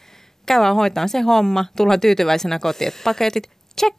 käydään hoitaa se homma, tullaan tyytyväisenä kotiin, että paketit, check.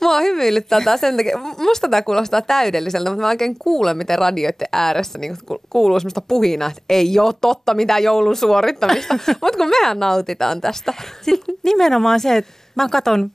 Mua hymyilyttää tää sen takia. Musta tämä kuulostaa täydelliseltä, mutta mä oikein kuulen, miten radioiden ääressä niin ku- kuuluu semmoista puhinaa, että ei ole totta mitään joulun suorittamista. mutta kun mehän nautitaan tästä. Sitten nimenomaan se, että mä katson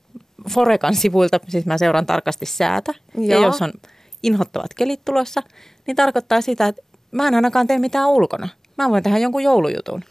Forekan sivuilta, siis mä seuraan tarkasti säätä. Ja Joo. jos on inhottavat kelit tulossa, niin tarkoittaa sitä, että mä en ainakaan tee mitään ulkona. Mä voin tehdä jonkun joulujutun.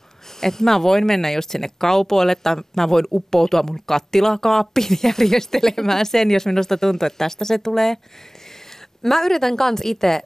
Että mä voin mennä just sinne kaupoille tai mä voin uppoutua mun kattilakaappiin järjestelemään sen, jos minusta tuntuu, että tästä se tulee. Mä yritän kans itse,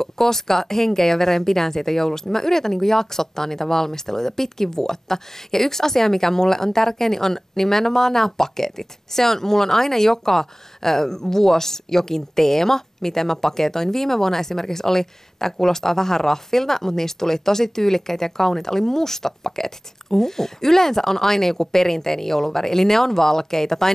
ko- koska henkeä ja veren pidän siitä joulusta, niin mä yritän niin jaksottaa niitä valmisteluita pitkin vuotta. Ja yksi asia, mikä mulle on tärkeä, niin on nimenomaan nämä paketit. Se on, mulla on aina joka ö, vuosi jokin teema, miten mä paketoin. Viime vuonna esimerkiksi oli, tämä kuulostaa vähän raffilta, mutta niistä tuli tosi tyylikkäitä ja kauniita, oli mustat paketit. Uh. Yleensä on aina joku perinteinen jouluväri, eli ne on valkeita tai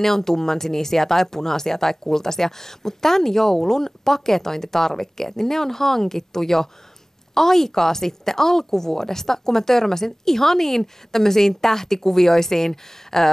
ne on tummansinisiä tai punaisia tai kultaisia. Mutta tämän joulun paketointitarvikkeet, niin ne on hankittu jo aikaa sitten alkuvuodesta, kun mä törmäsin ihaniin tämmöisiin tähtikuvioisiin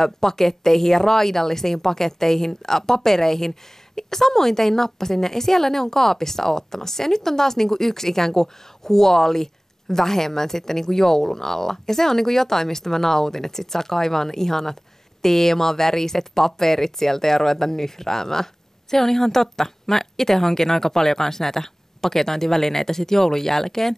ö, paketteihin ja raidallisiin paketteihin, äh, papereihin. Niin samoin tein nappasin ne ja siellä ne on kaapissa oottamassa. Ja nyt on taas niinku yksi ikään kuin huoli vähemmän sitten niin kuin joulun alla. Ja se on niin kuin jotain, mistä mä nautin, että sit saa kaivaa ne ihanat teemaväriset paperit sieltä ja ruveta nyhräämään. Se on ihan totta. Mä itse hankin aika paljon kanssa näitä paketointivälineitä sitten joulun jälkeen,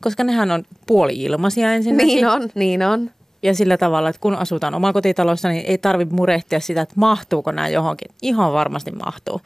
koska nehän on puoli-ilmaisia ensinnäkin. Niin on, niin on. Ja sillä tavalla, että kun asutaan omakotitalossa, niin ei tarvitse murehtia sitä, että mahtuuko nämä johonkin. Ihan varmasti mahtuu.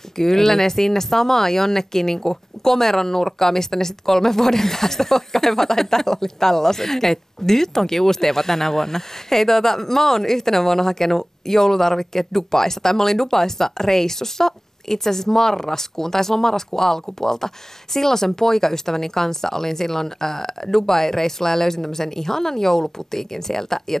Kyllä Eli... ne sinne samaan jonnekin niin kuin komeron nurkkaan, mistä ne sitten kolmen vuoden päästä voi kaivata, tai tällä oli tällaiset. Et nyt onkin uusi teema tänä vuonna. Hei tuota, mä oon yhtenä vuonna hakenut joulutarvikkeet Dubaissa, tai mä olin Dubaissa reissussa itse asiassa marraskuun, tai silloin marraskuun alkupuolta. Silloin sen poikaystäväni kanssa olin silloin äh, Dubai-reissulla ja löysin tämmöisen ihanan jouluputiikin sieltä ja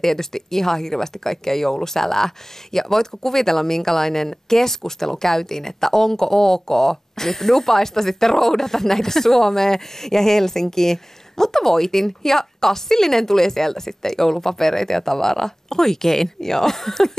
tietysti ihan hirveästi kaikkea joulusälää. Ja voitko kuvitella, minkälainen keskustelu käytiin, että onko ok nyt Dubaista sitten roudata näitä Suomeen ja Helsinkiin. Mutta voitin ja kassillinen tuli sieltä sitten joulupapereita ja tavaraa. Oikein. Joo.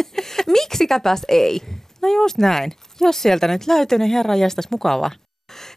Miksikäpäs ei? No just näin. Jos sieltä nyt löytyy, niin herra jästäs mukavaa.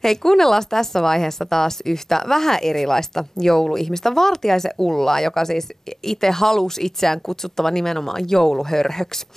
Hei, kuunnellaan tässä vaiheessa taas yhtä vähän erilaista jouluihmistä. Vartiaisen Ullaa, joka siis itse halusi itseään kutsuttava nimenomaan jouluhörhöksi.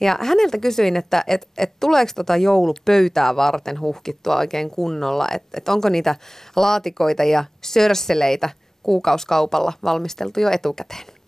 Ja häneltä kysyin, että et, et tuleeko tota joulupöytää varten huhkittua oikein kunnolla, että et onko niitä laatikoita ja sörsseleitä kuukauskaupalla valmisteltu jo etukäteen.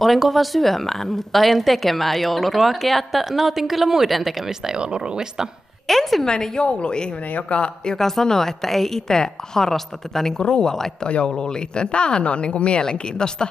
Olin kova syömään, mutta en tekemään jouluruokia, että nautin kyllä muiden tekemistä jouluruuista. Ensimmäinen jouluihminen, joka, joka sanoo, että ei itse harrasta tätä niin kuin ruoanlaittoa jouluun liittyen. Tämähän on niin kuin mielenkiintoista.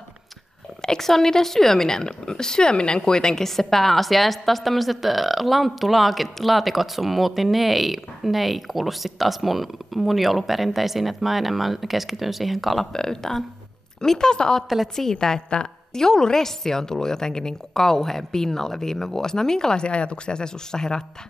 Eikö se ole niiden syöminen, syöminen kuitenkin se pääasia? Ja sitten taas tämmöiset lanttulaatikot sun muut, niin ne ei, ne ei kuulu sitten taas mun, mun jouluperinteisiin, että mä enemmän keskityn siihen kalapöytään. Mitä sä ajattelet siitä, että jouluressi on tullut jotenkin niin kuin kauhean pinnalle viime vuosina. Minkälaisia ajatuksia se sussa herättää?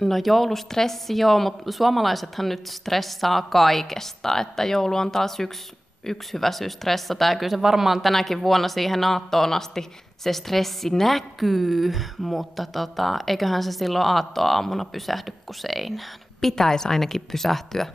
No joulustressi joo, mutta suomalaisethan nyt stressaa kaikesta, että joulu on taas yksi, yksi hyvä syy stressata ja kyllä se varmaan tänäkin vuonna siihen aattoon asti se stressi näkyy, mutta tota, eiköhän se silloin aattoaamuna pysähdy kuin seinään. Pitäisi ainakin pysähtyä.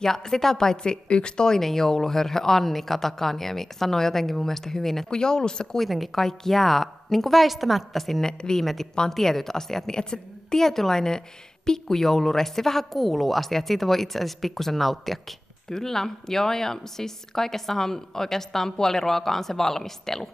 Ja sitä paitsi yksi toinen jouluhörhö, Anni Katakaniemi, sanoi jotenkin mun mielestä hyvin, että kun joulussa kuitenkin kaikki jää niin kuin väistämättä sinne viime tippaan tietyt asiat, niin että se tietynlainen pikkujouluressi vähän kuuluu asiat, siitä voi itse asiassa pikkusen nauttiakin. Kyllä, joo, ja siis kaikessahan oikeastaan puoliruoka on se valmistelu.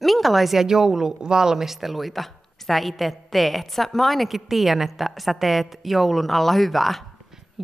Minkälaisia jouluvalmisteluita sä itse teet? Sä, mä ainakin tiedän, että sä teet joulun alla hyvää.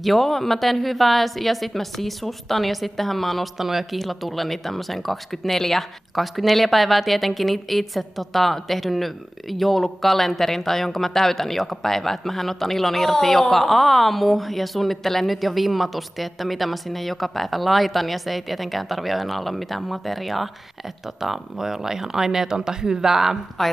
Joo, mä teen hyvää ja sitten mä sisustan ja sittenhän mä oon ostanut jo kihlatulleni tämmöisen 24, 24 päivää tietenkin itse tota, tehdyn joulukalenterin tai jonka mä täytän joka päivä, että mähän otan ilon irti oh. joka aamu ja suunnittelen nyt jo vimmatusti, että mitä mä sinne joka päivä laitan ja se ei tietenkään tarvi aina olla mitään materiaa, että tota, voi olla ihan aineetonta hyvää. Ai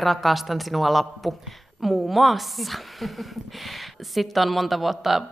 rakastan sinua lappu. Muun muassa. Sitten on monta vuotta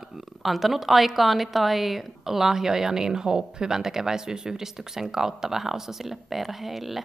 antanut aikaani tai lahjoja niin Hope hyvän tekeväisyysyhdistyksen kautta vähän osasille perheille.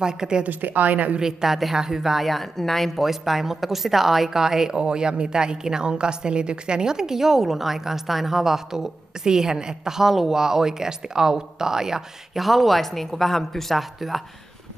Vaikka tietysti aina yrittää tehdä hyvää ja näin poispäin, mutta kun sitä aikaa ei ole ja mitä ikinä onkaan selityksiä, niin jotenkin joulun aikaan sitä aina havahtuu siihen, että haluaa oikeasti auttaa ja, ja haluaisi niin kuin vähän pysähtyä,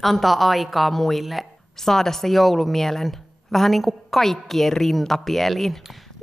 antaa aikaa muille, saada se joulumielen vähän niin kuin kaikkien rintapieliin.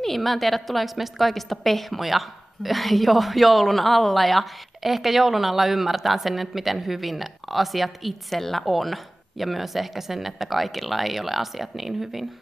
Niin, mä en tiedä, tuleeko meistä kaikista pehmoja jo, joulun alla ja ehkä joulun alla ymmärtää sen, että miten hyvin asiat itsellä on ja myös ehkä sen, että kaikilla ei ole asiat niin hyvin.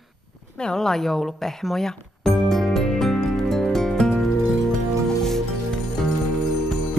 Me ollaan joulupehmoja.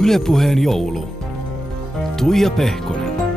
Ylepuheen joulu. Tuija Pehkonen.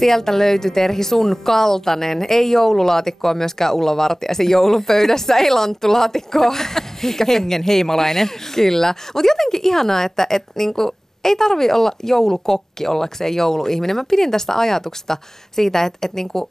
Sieltä löytyi Terhi sun kaltainen. Ei joululaatikkoa myöskään Ulla Vartiaisen joulupöydässä, ei lanttulaatikkoa. Hengen heimalainen. Kyllä. Mutta jotenkin ihanaa, että et, niinku, ei tarvi olla joulukokki ollakseen jouluihminen. Mä pidin tästä ajatuksesta siitä, että et, niinku,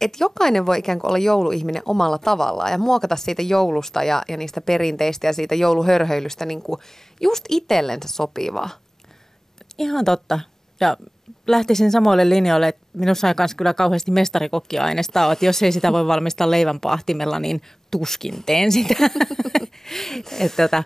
et jokainen voi ikään kuin olla jouluihminen omalla tavallaan ja muokata siitä joulusta ja, ja niistä perinteistä ja siitä jouluhörhöilystä niinku just itsellensä sopivaa. Ihan totta. Ja lähtisin samoille linjoille, että minussa on myös kyllä kauheasti mestarikokkiainesta, että jos ei sitä voi valmistaa leivän pahtimella, niin tuskin teen sitä. että tota,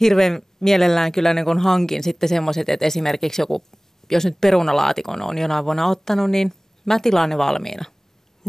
hirveän mielellään kyllä niin kun hankin sitten semmoiset, että esimerkiksi joku, jos nyt perunalaatikon on jonain vuonna ottanut, niin mä tilaan ne valmiina.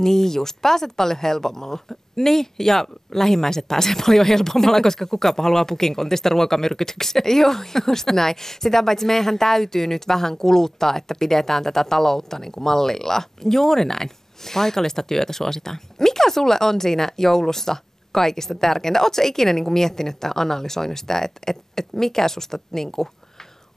Niin just, pääset paljon helpommalla. Niin, ja lähimmäiset pääsee paljon helpommalla, koska kukapa haluaa pukin kontista ruokamyrkytykseen. Joo, just näin. Sitä paitsi meidän täytyy nyt vähän kuluttaa, että pidetään tätä taloutta niin kuin mallillaan. Juuri näin. Paikallista työtä suositaan. Mikä sulle on siinä joulussa kaikista tärkeintä? Oletko ikinä niin kuin miettinyt tai analysoinut sitä, että, että, että mikä susta niin kuin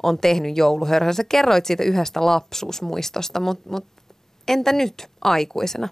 on tehnyt jouluhörhön? Sä kerroit siitä yhdestä lapsuusmuistosta, mutta, mutta entä nyt aikuisena?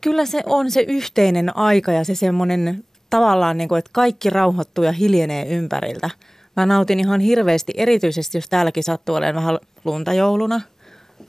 Kyllä se on se yhteinen aika ja se semmoinen tavallaan, niin kuin, että kaikki rauhoittuu ja hiljenee ympäriltä. Mä nautin ihan hirveästi, erityisesti jos täälläkin sattuu olemaan vähän lunta jouluna.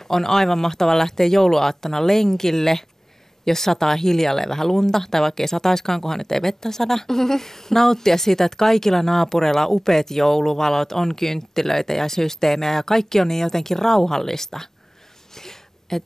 On aivan mahtava lähteä jouluaattona lenkille, jos sataa hiljalle vähän lunta, tai vaikka ei sataiskaan, kunhan nyt ei vettä sada. Nauttia siitä, että kaikilla naapureilla on upeat jouluvalot, on kynttilöitä ja systeemejä ja kaikki on niin jotenkin rauhallista. Et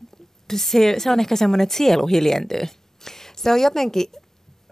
se, se on ehkä semmoinen, että sielu hiljentyy. Se on jotenkin,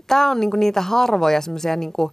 tämä on niinku niitä harvoja semmoisia niinku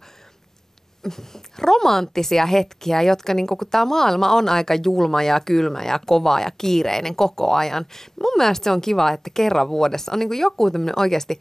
romanttisia hetkiä, jotka niinku, kun tämä maailma on aika julma ja kylmä ja kova ja kiireinen koko ajan. Mun mielestä se on kiva, että kerran vuodessa on niinku joku tämmöinen oikeasti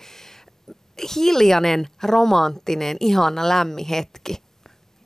hiljainen, romanttinen, ihana, lämmin hetki.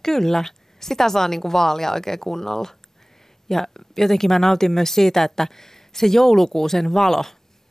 Kyllä. Sitä saa niinku vaalia oikein kunnolla. Ja jotenkin mä nautin myös siitä, että se joulukuusen valo,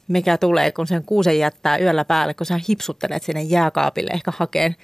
mikä tulee, kun sen kuusen jättää yöllä päälle, kun sä hipsuttelet sinne jääkaapille ehkä hakeen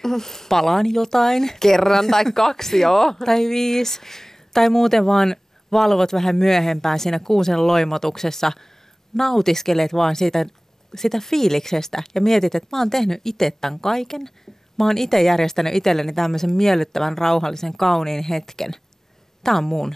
palan jotain. Kerran tai kaksi, joo. tai viisi. Tai muuten vaan valvot vähän myöhempään siinä kuusen loimotuksessa. Nautiskelet vaan siitä, sitä fiiliksestä ja mietit, että mä oon tehnyt itse tämän kaiken. Mä oon itse järjestänyt itselleni tämmöisen miellyttävän, rauhallisen, kauniin hetken. Tämä on mun.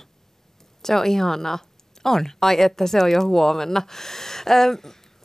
Se on ihanaa. On. Ai että se on jo huomenna. Ö,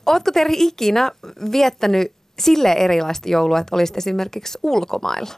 ootko Terhi ikinä viettänyt sille erilaista joulua, että olisit esimerkiksi ulkomailla?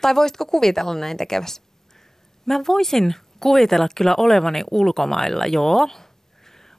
Tai voisitko kuvitella näin tekevässä? Mä voisin kuvitella kyllä olevani ulkomailla, joo.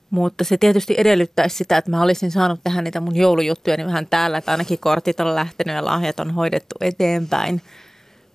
Mutta se tietysti edellyttäisi sitä, että mä olisin saanut tehdä niitä mun joulujuttuja niin vähän täällä, että ainakin kortit on lähtenyt ja lahjat on hoidettu eteenpäin.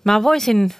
Mä voisin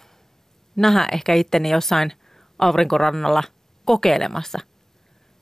nähdä ehkä itteni jossain aurinkorannalla kokeilemassa –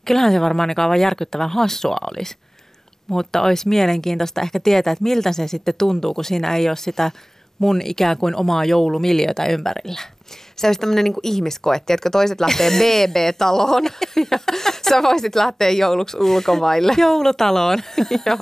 kyllähän se varmaan niin aivan järkyttävän hassua olisi. Mutta olisi mielenkiintoista ehkä tietää, että miltä se sitten tuntuu, kun siinä ei ole sitä mun ikään kuin omaa joulumiljöitä ympärillä. Se olisi tämmöinen niin ihmiskoetti, että toiset lähtee BB-taloon ja sä voisit lähteä jouluksi ulkomaille. Joulutaloon. Joo.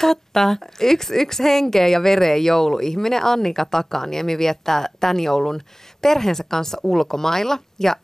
Totta. Yksi, yksi henkeä ja vereen jouluihminen Annika Takaniemi viettää tämän joulun perheensä kanssa ulkomailla ja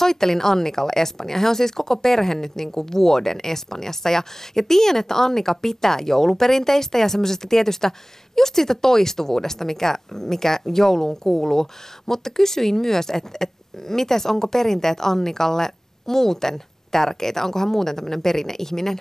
soittelin Annikalle Espanja. He on siis koko perhe nyt niin kuin vuoden Espanjassa. Ja, ja tiedän, että Annika pitää jouluperinteistä ja semmoisesta tietystä just siitä toistuvuudesta, mikä, mikä jouluun kuuluu. Mutta kysyin myös, että, että mites, onko perinteet Annikalle muuten tärkeitä? Onko hän muuten tämmöinen perinneihminen?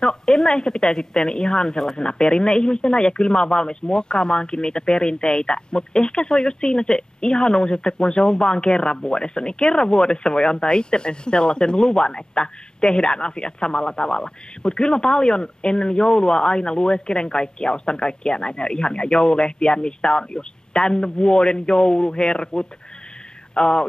No en mä ehkä pitäisi sitten ihan sellaisena perinneihmisenä ja kyllä mä oon valmis muokkaamaankin niitä perinteitä, mutta ehkä se on just siinä se ihanuus, että kun se on vaan kerran vuodessa, niin kerran vuodessa voi antaa itsellensä sellaisen luvan, että tehdään asiat samalla tavalla. Mutta kyllä mä paljon ennen joulua aina lueskelen kaikkia, ostan kaikkia näitä ihania joululehtiä, missä on just tämän vuoden jouluherkut, uh,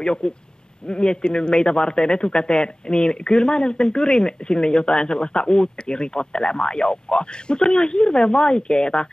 joku miettinyt meitä varten etukäteen, niin kyllä mä sitten pyrin sinne jotain sellaista uuttakin ripottelemaan joukkoa. Mutta se on ihan hirveän vaikeaa,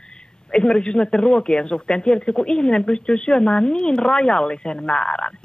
esimerkiksi just näiden ruokien suhteen. Tiedätkö, kun ihminen pystyy syömään niin rajallisen määrän.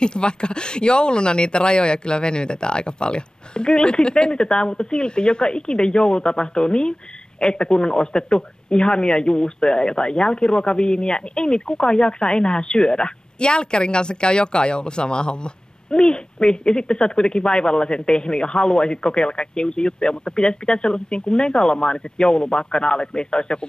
Vaikka jouluna niitä rajoja kyllä venytetään aika paljon. Kyllä sitten venytetään, mutta silti joka ikinen joulu tapahtuu niin, että kun on ostettu ihania juustoja ja jotain jälkiruokaviiniä, niin ei niitä kukaan jaksa enää syödä jälkkärin kanssa käy joka joulu sama homma. Niin, niin, ja sitten sä oot kuitenkin vaivalla sen tehnyt ja haluaisit kokeilla kaikkia uusia juttuja, mutta pitäisi pitää sellaiset niin kuin megalomaaniset joulubakkanaalit, missä olisi joku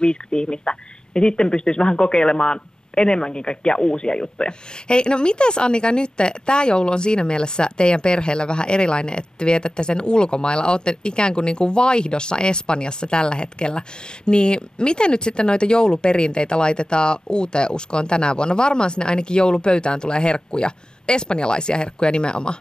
50 ihmistä, niin sitten pystyisi vähän kokeilemaan enemmänkin kaikkia uusia juttuja. Hei, no mites Annika nyt, tämä joulu on siinä mielessä teidän perheellä vähän erilainen, että vietätte sen ulkomailla, olette ikään kuin, niin kuin vaihdossa Espanjassa tällä hetkellä. Niin miten nyt sitten noita jouluperinteitä laitetaan uuteen uskoon tänä vuonna? Varmaan sinne ainakin joulupöytään tulee herkkuja, espanjalaisia herkkuja nimenomaan.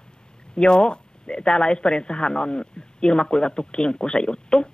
Joo, täällä Espanjassahan on ilmakuivattu kinkku se juttu.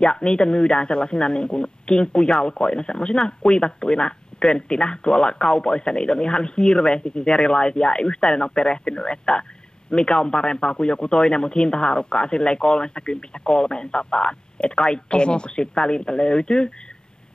Ja niitä myydään sellaisina niin kuin kinkkujalkoina, semmoisina kuivattuina könttinä tuolla kaupoissa. Niitä on ihan hirveästi siis erilaisia. Yhtään en ole perehtynyt, että mikä on parempaa kuin joku toinen, mutta hintahaarukkaa silleen 30 300, että kaikkea niin siitä väliltä löytyy.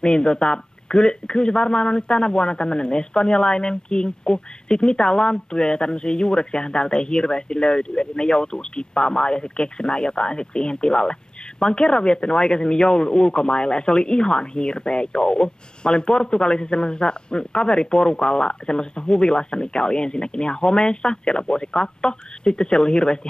Niin tota, kyllä, kyllä se varmaan on nyt tänä vuonna tämmöinen espanjalainen kinkku. Sitten mitään lanttuja ja tämmöisiä juureksiahan täältä ei hirveästi löydy, eli ne joutuu skippaamaan ja sitten keksimään jotain sit siihen tilalle. Mä oon kerran viettänyt aikaisemmin joulun ulkomailla ja se oli ihan hirveä joulu. Mä olin Portugalissa semmoisessa mm, kaveriporukalla semmoisessa huvilassa, mikä oli ensinnäkin ihan homeessa. Siellä vuosi katto. Sitten siellä oli hirveästi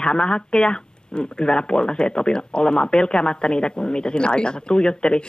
hämähäkkejä. Mm, hyvänä puolella se, että opin olemaan pelkäämättä niitä, kun niitä siinä aikansa tuijotteli.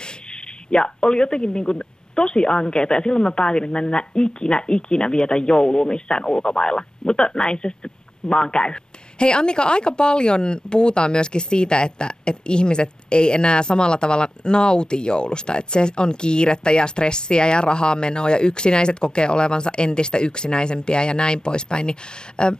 Ja oli jotenkin niin kuin tosi ankeita ja silloin mä päätin, että mä en ikinä, ikinä vietä joulua missään ulkomailla. Mutta näin se sitten vaan käy. Hei Annika, aika paljon puhutaan myöskin siitä, että, että ihmiset ei enää samalla tavalla nauti joulusta. Että se on kiirettä ja stressiä ja rahaa menoa ja yksinäiset kokee olevansa entistä yksinäisempiä ja näin poispäin. Niin, ö,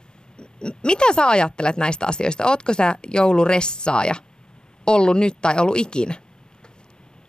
mitä sä ajattelet näistä asioista? Ootko sä jouluressaaja ollut nyt tai ollut ikinä?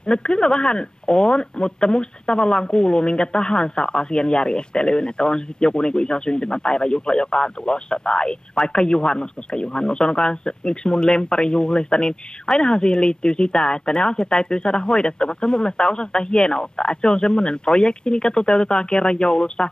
No kyllä vähän on, mutta musta se tavallaan kuuluu minkä tahansa asian järjestelyyn, että on se sitten joku niin kuin iso syntymäpäiväjuhla, joka on tulossa, tai vaikka juhannus, koska juhannus on myös yksi mun lemparijuhlista, niin ainahan siihen liittyy sitä, että ne asiat täytyy saada hoidettua, mutta se on mun mielestä osa sitä hienoutta, että se on semmoinen projekti, mikä toteutetaan kerran joulussa,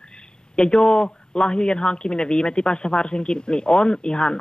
ja joo, lahjojen hankkiminen viime tipassa varsinkin, niin on ihan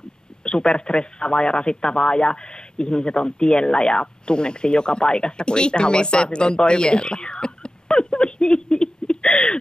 superstressaavaa ja rasittavaa ja ihmiset on tiellä ja tungeksi joka paikassa, kun itse Ihmiset on toimia. tiellä.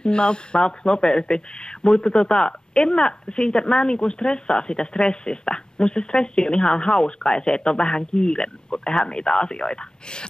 naps, naps, nopeasti. Mutta tota, en mä, siitä, mä en niin kuin stressaa sitä stressistä. Musta stressi on ihan hauskaa ja se, että on vähän kiire kun tehdä niitä asioita.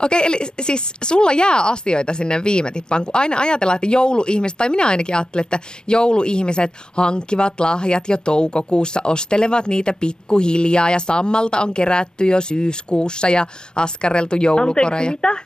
Okei, eli siis sulla jää asioita sinne viime tippaan, kun aina ajatellaan, että jouluihmiset, tai minä ainakin ajattelen, että jouluihmiset hankkivat lahjat jo toukokuussa, ostelevat niitä pikkuhiljaa ja sammalta on kerätty jo syyskuussa ja askareltu joulukoreja. mitä?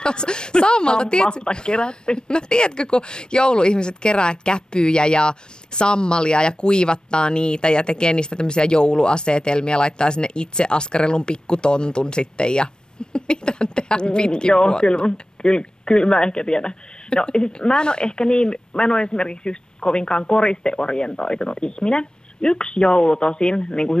sammalta, tiedätkö, kerätty. No tiedätkö, kun jouluihmiset kerää käpyjä ja sammalia ja kuivattaa niitä ja tekee niistä tämmöisiä jouluasetelmia, laittaa sinne itse askarelun pikkutontun sitten ja mitä tehdään mm, pitkin Joo, vuotta. kyllä, kyllä, kyllä mä ehkä tiedän. No siis mä en ole ehkä niin, mä en ole esimerkiksi just kovinkaan koristeorientoitunut ihminen. Yksi joulu tosin, niin kuin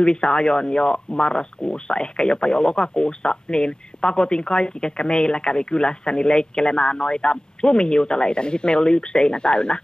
hyvissä ajoin jo marraskuussa, ehkä jopa jo lokakuussa, niin pakotin kaikki, ketkä meillä kävi kylässä, niin leikkelemään noita lumihiutaleita, niin sitten meillä oli yksi seinä täynnä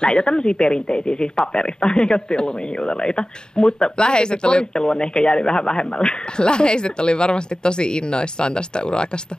näitä tämmöisiä perinteisiä, siis paperista, eikä lumihiutaleita. Mutta Läheiset oli... on ehkä jäänyt vähän vähemmälle. Läheiset oli varmasti tosi innoissaan tästä urakasta.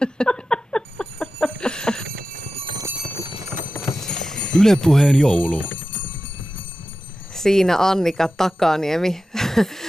Ylepuheen joulu. Siinä Annika Takaniemi.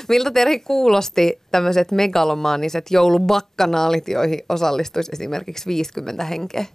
Miltä Terhi kuulosti tämmöiset megalomaaniset joulubakkanaalit, joihin osallistuisi esimerkiksi 50 henkeä?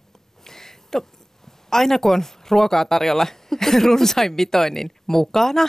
Aina kun on ruokaa tarjolla runsain mitoin, niin mukana.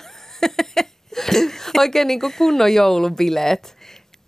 Oikein niin kuin kunnon joulubileet.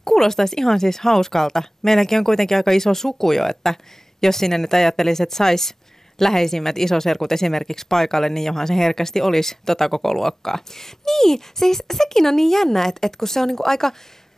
Kuulostaisi ihan siis hauskalta. Meilläkin on kuitenkin aika iso suku jo, että jos sinne nyt ajattelisi, että saisi läheisimmät isoserkut esimerkiksi paikalle, niin johan se herkästi olisi tota koko luokkaa. Niin, siis sekin on niin jännä, että, että kun se on niin kuin aika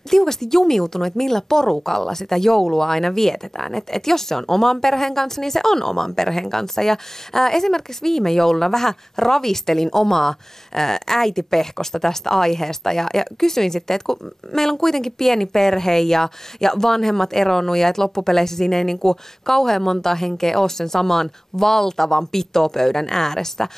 tiukasti jumiutunut, että millä porukalla sitä joulua aina vietetään. Et, et jos se on oman perheen kanssa, niin se on oman perheen kanssa. Ja ää, esimerkiksi viime jouluna vähän ravistelin omaa ää, äitipehkosta tästä aiheesta ja, ja kysyin sitten, että kun meillä on kuitenkin pieni perhe ja, ja vanhemmat eronnut ja että loppupeleissä siinä ei niin kuin kauhean monta henkeä ole sen saman valtavan pitopöydän ääressä.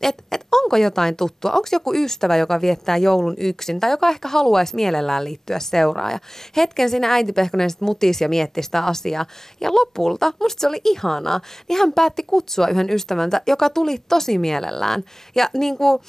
Että et onko jotain tuttua? Onko joku ystävä, joka viettää joulun yksin tai joka ehkä haluaisi mielellään liittyä seuraan? Seuraaja. Hetken siinä äiti Pehkonen sitten mutisi ja mietti sitä asiaa. Ja lopulta, musta se oli ihanaa, niin hän päätti kutsua yhden ystävänsä, joka tuli tosi mielellään. Ja niin kuin,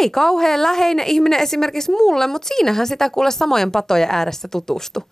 ei kauhean läheinen ihminen esimerkiksi mulle, mutta siinähän sitä kuule samojen patojen ääressä tutustu.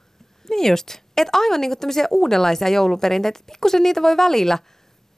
Niin just. Et aivan niin kuin tämmöisiä uudenlaisia jouluperinteitä. Pikkusen niitä voi välillä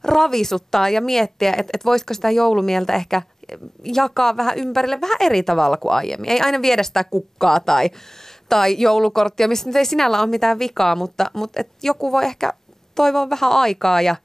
ravisuttaa ja miettiä, että, että voisiko sitä joulumieltä ehkä jakaa vähän ympärille vähän eri tavalla kuin aiemmin. Ei aina viedä sitä kukkaa tai tai joulukorttia, missä nyt ei sinällä ole mitään vikaa, mutta, mutta et joku voi ehkä toivoa vähän aikaa ja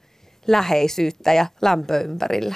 läheisyyttä ja lämpöä ympärillä.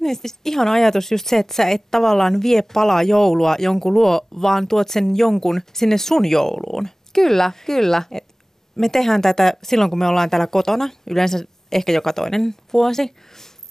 Niin, siis ihan ajatus just se, että sä et tavallaan vie palaa joulua jonkun luo, vaan tuot sen jonkun sinne sun jouluun. Kyllä, kyllä. Et me tehdään tätä silloin, kun me ollaan täällä kotona, yleensä ehkä joka toinen vuosi.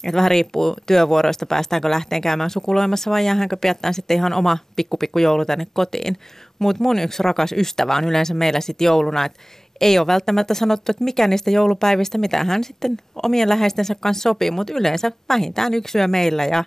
Että vähän riippuu työvuoroista, päästäänkö lähteen käymään sukuloimassa vai jäähänkö piettään sitten ihan oma pikku pikku joulu tänne kotiin. Mutta mun yksi rakas ystävä on yleensä meillä sitten jouluna, että ei ole välttämättä sanottu, että mikä niistä joulupäivistä, mitä hän sitten omien läheistensä kanssa sopii, mutta yleensä vähintään yksi yö meillä ja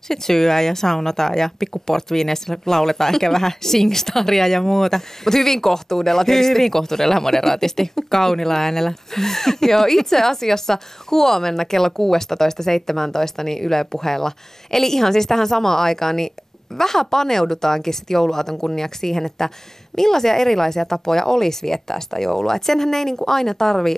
sitten syyää ja saunotaan ja pikkuportviineissa lauletaan ehkä vähän singstaria ja muuta. Mutta hyvin kohtuudella tietysti. Hyvin kohtuudella moderaatisti, kaunilla äänellä. Joo, itse asiassa huomenna kello 16.17 niin Yle puheella. Eli ihan siis tähän samaan aikaan, niin vähän paneudutaankin sitten jouluaaton kunniaksi siihen, että millaisia erilaisia tapoja olisi viettää sitä joulua. Et senhän ei niinku aina tarvi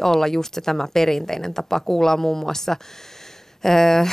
olla just se tämä perinteinen tapa. Kuullaan muun muassa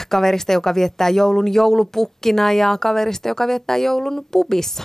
kaverista, joka viettää joulun joulupukkina ja kaverista, joka viettää joulun pubissa.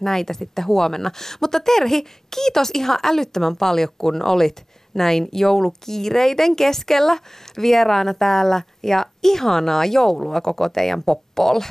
Näitä sitten huomenna. Mutta Terhi, kiitos ihan älyttömän paljon, kun olit näin joulukiireiden keskellä vieraana täällä ja ihanaa joulua koko teidän poppolle.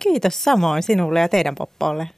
Kiitos samoin sinulle ja teidän poppolle.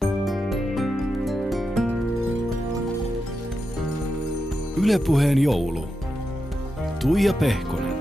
Ylepuheen joulu. Tuija Pehkonen.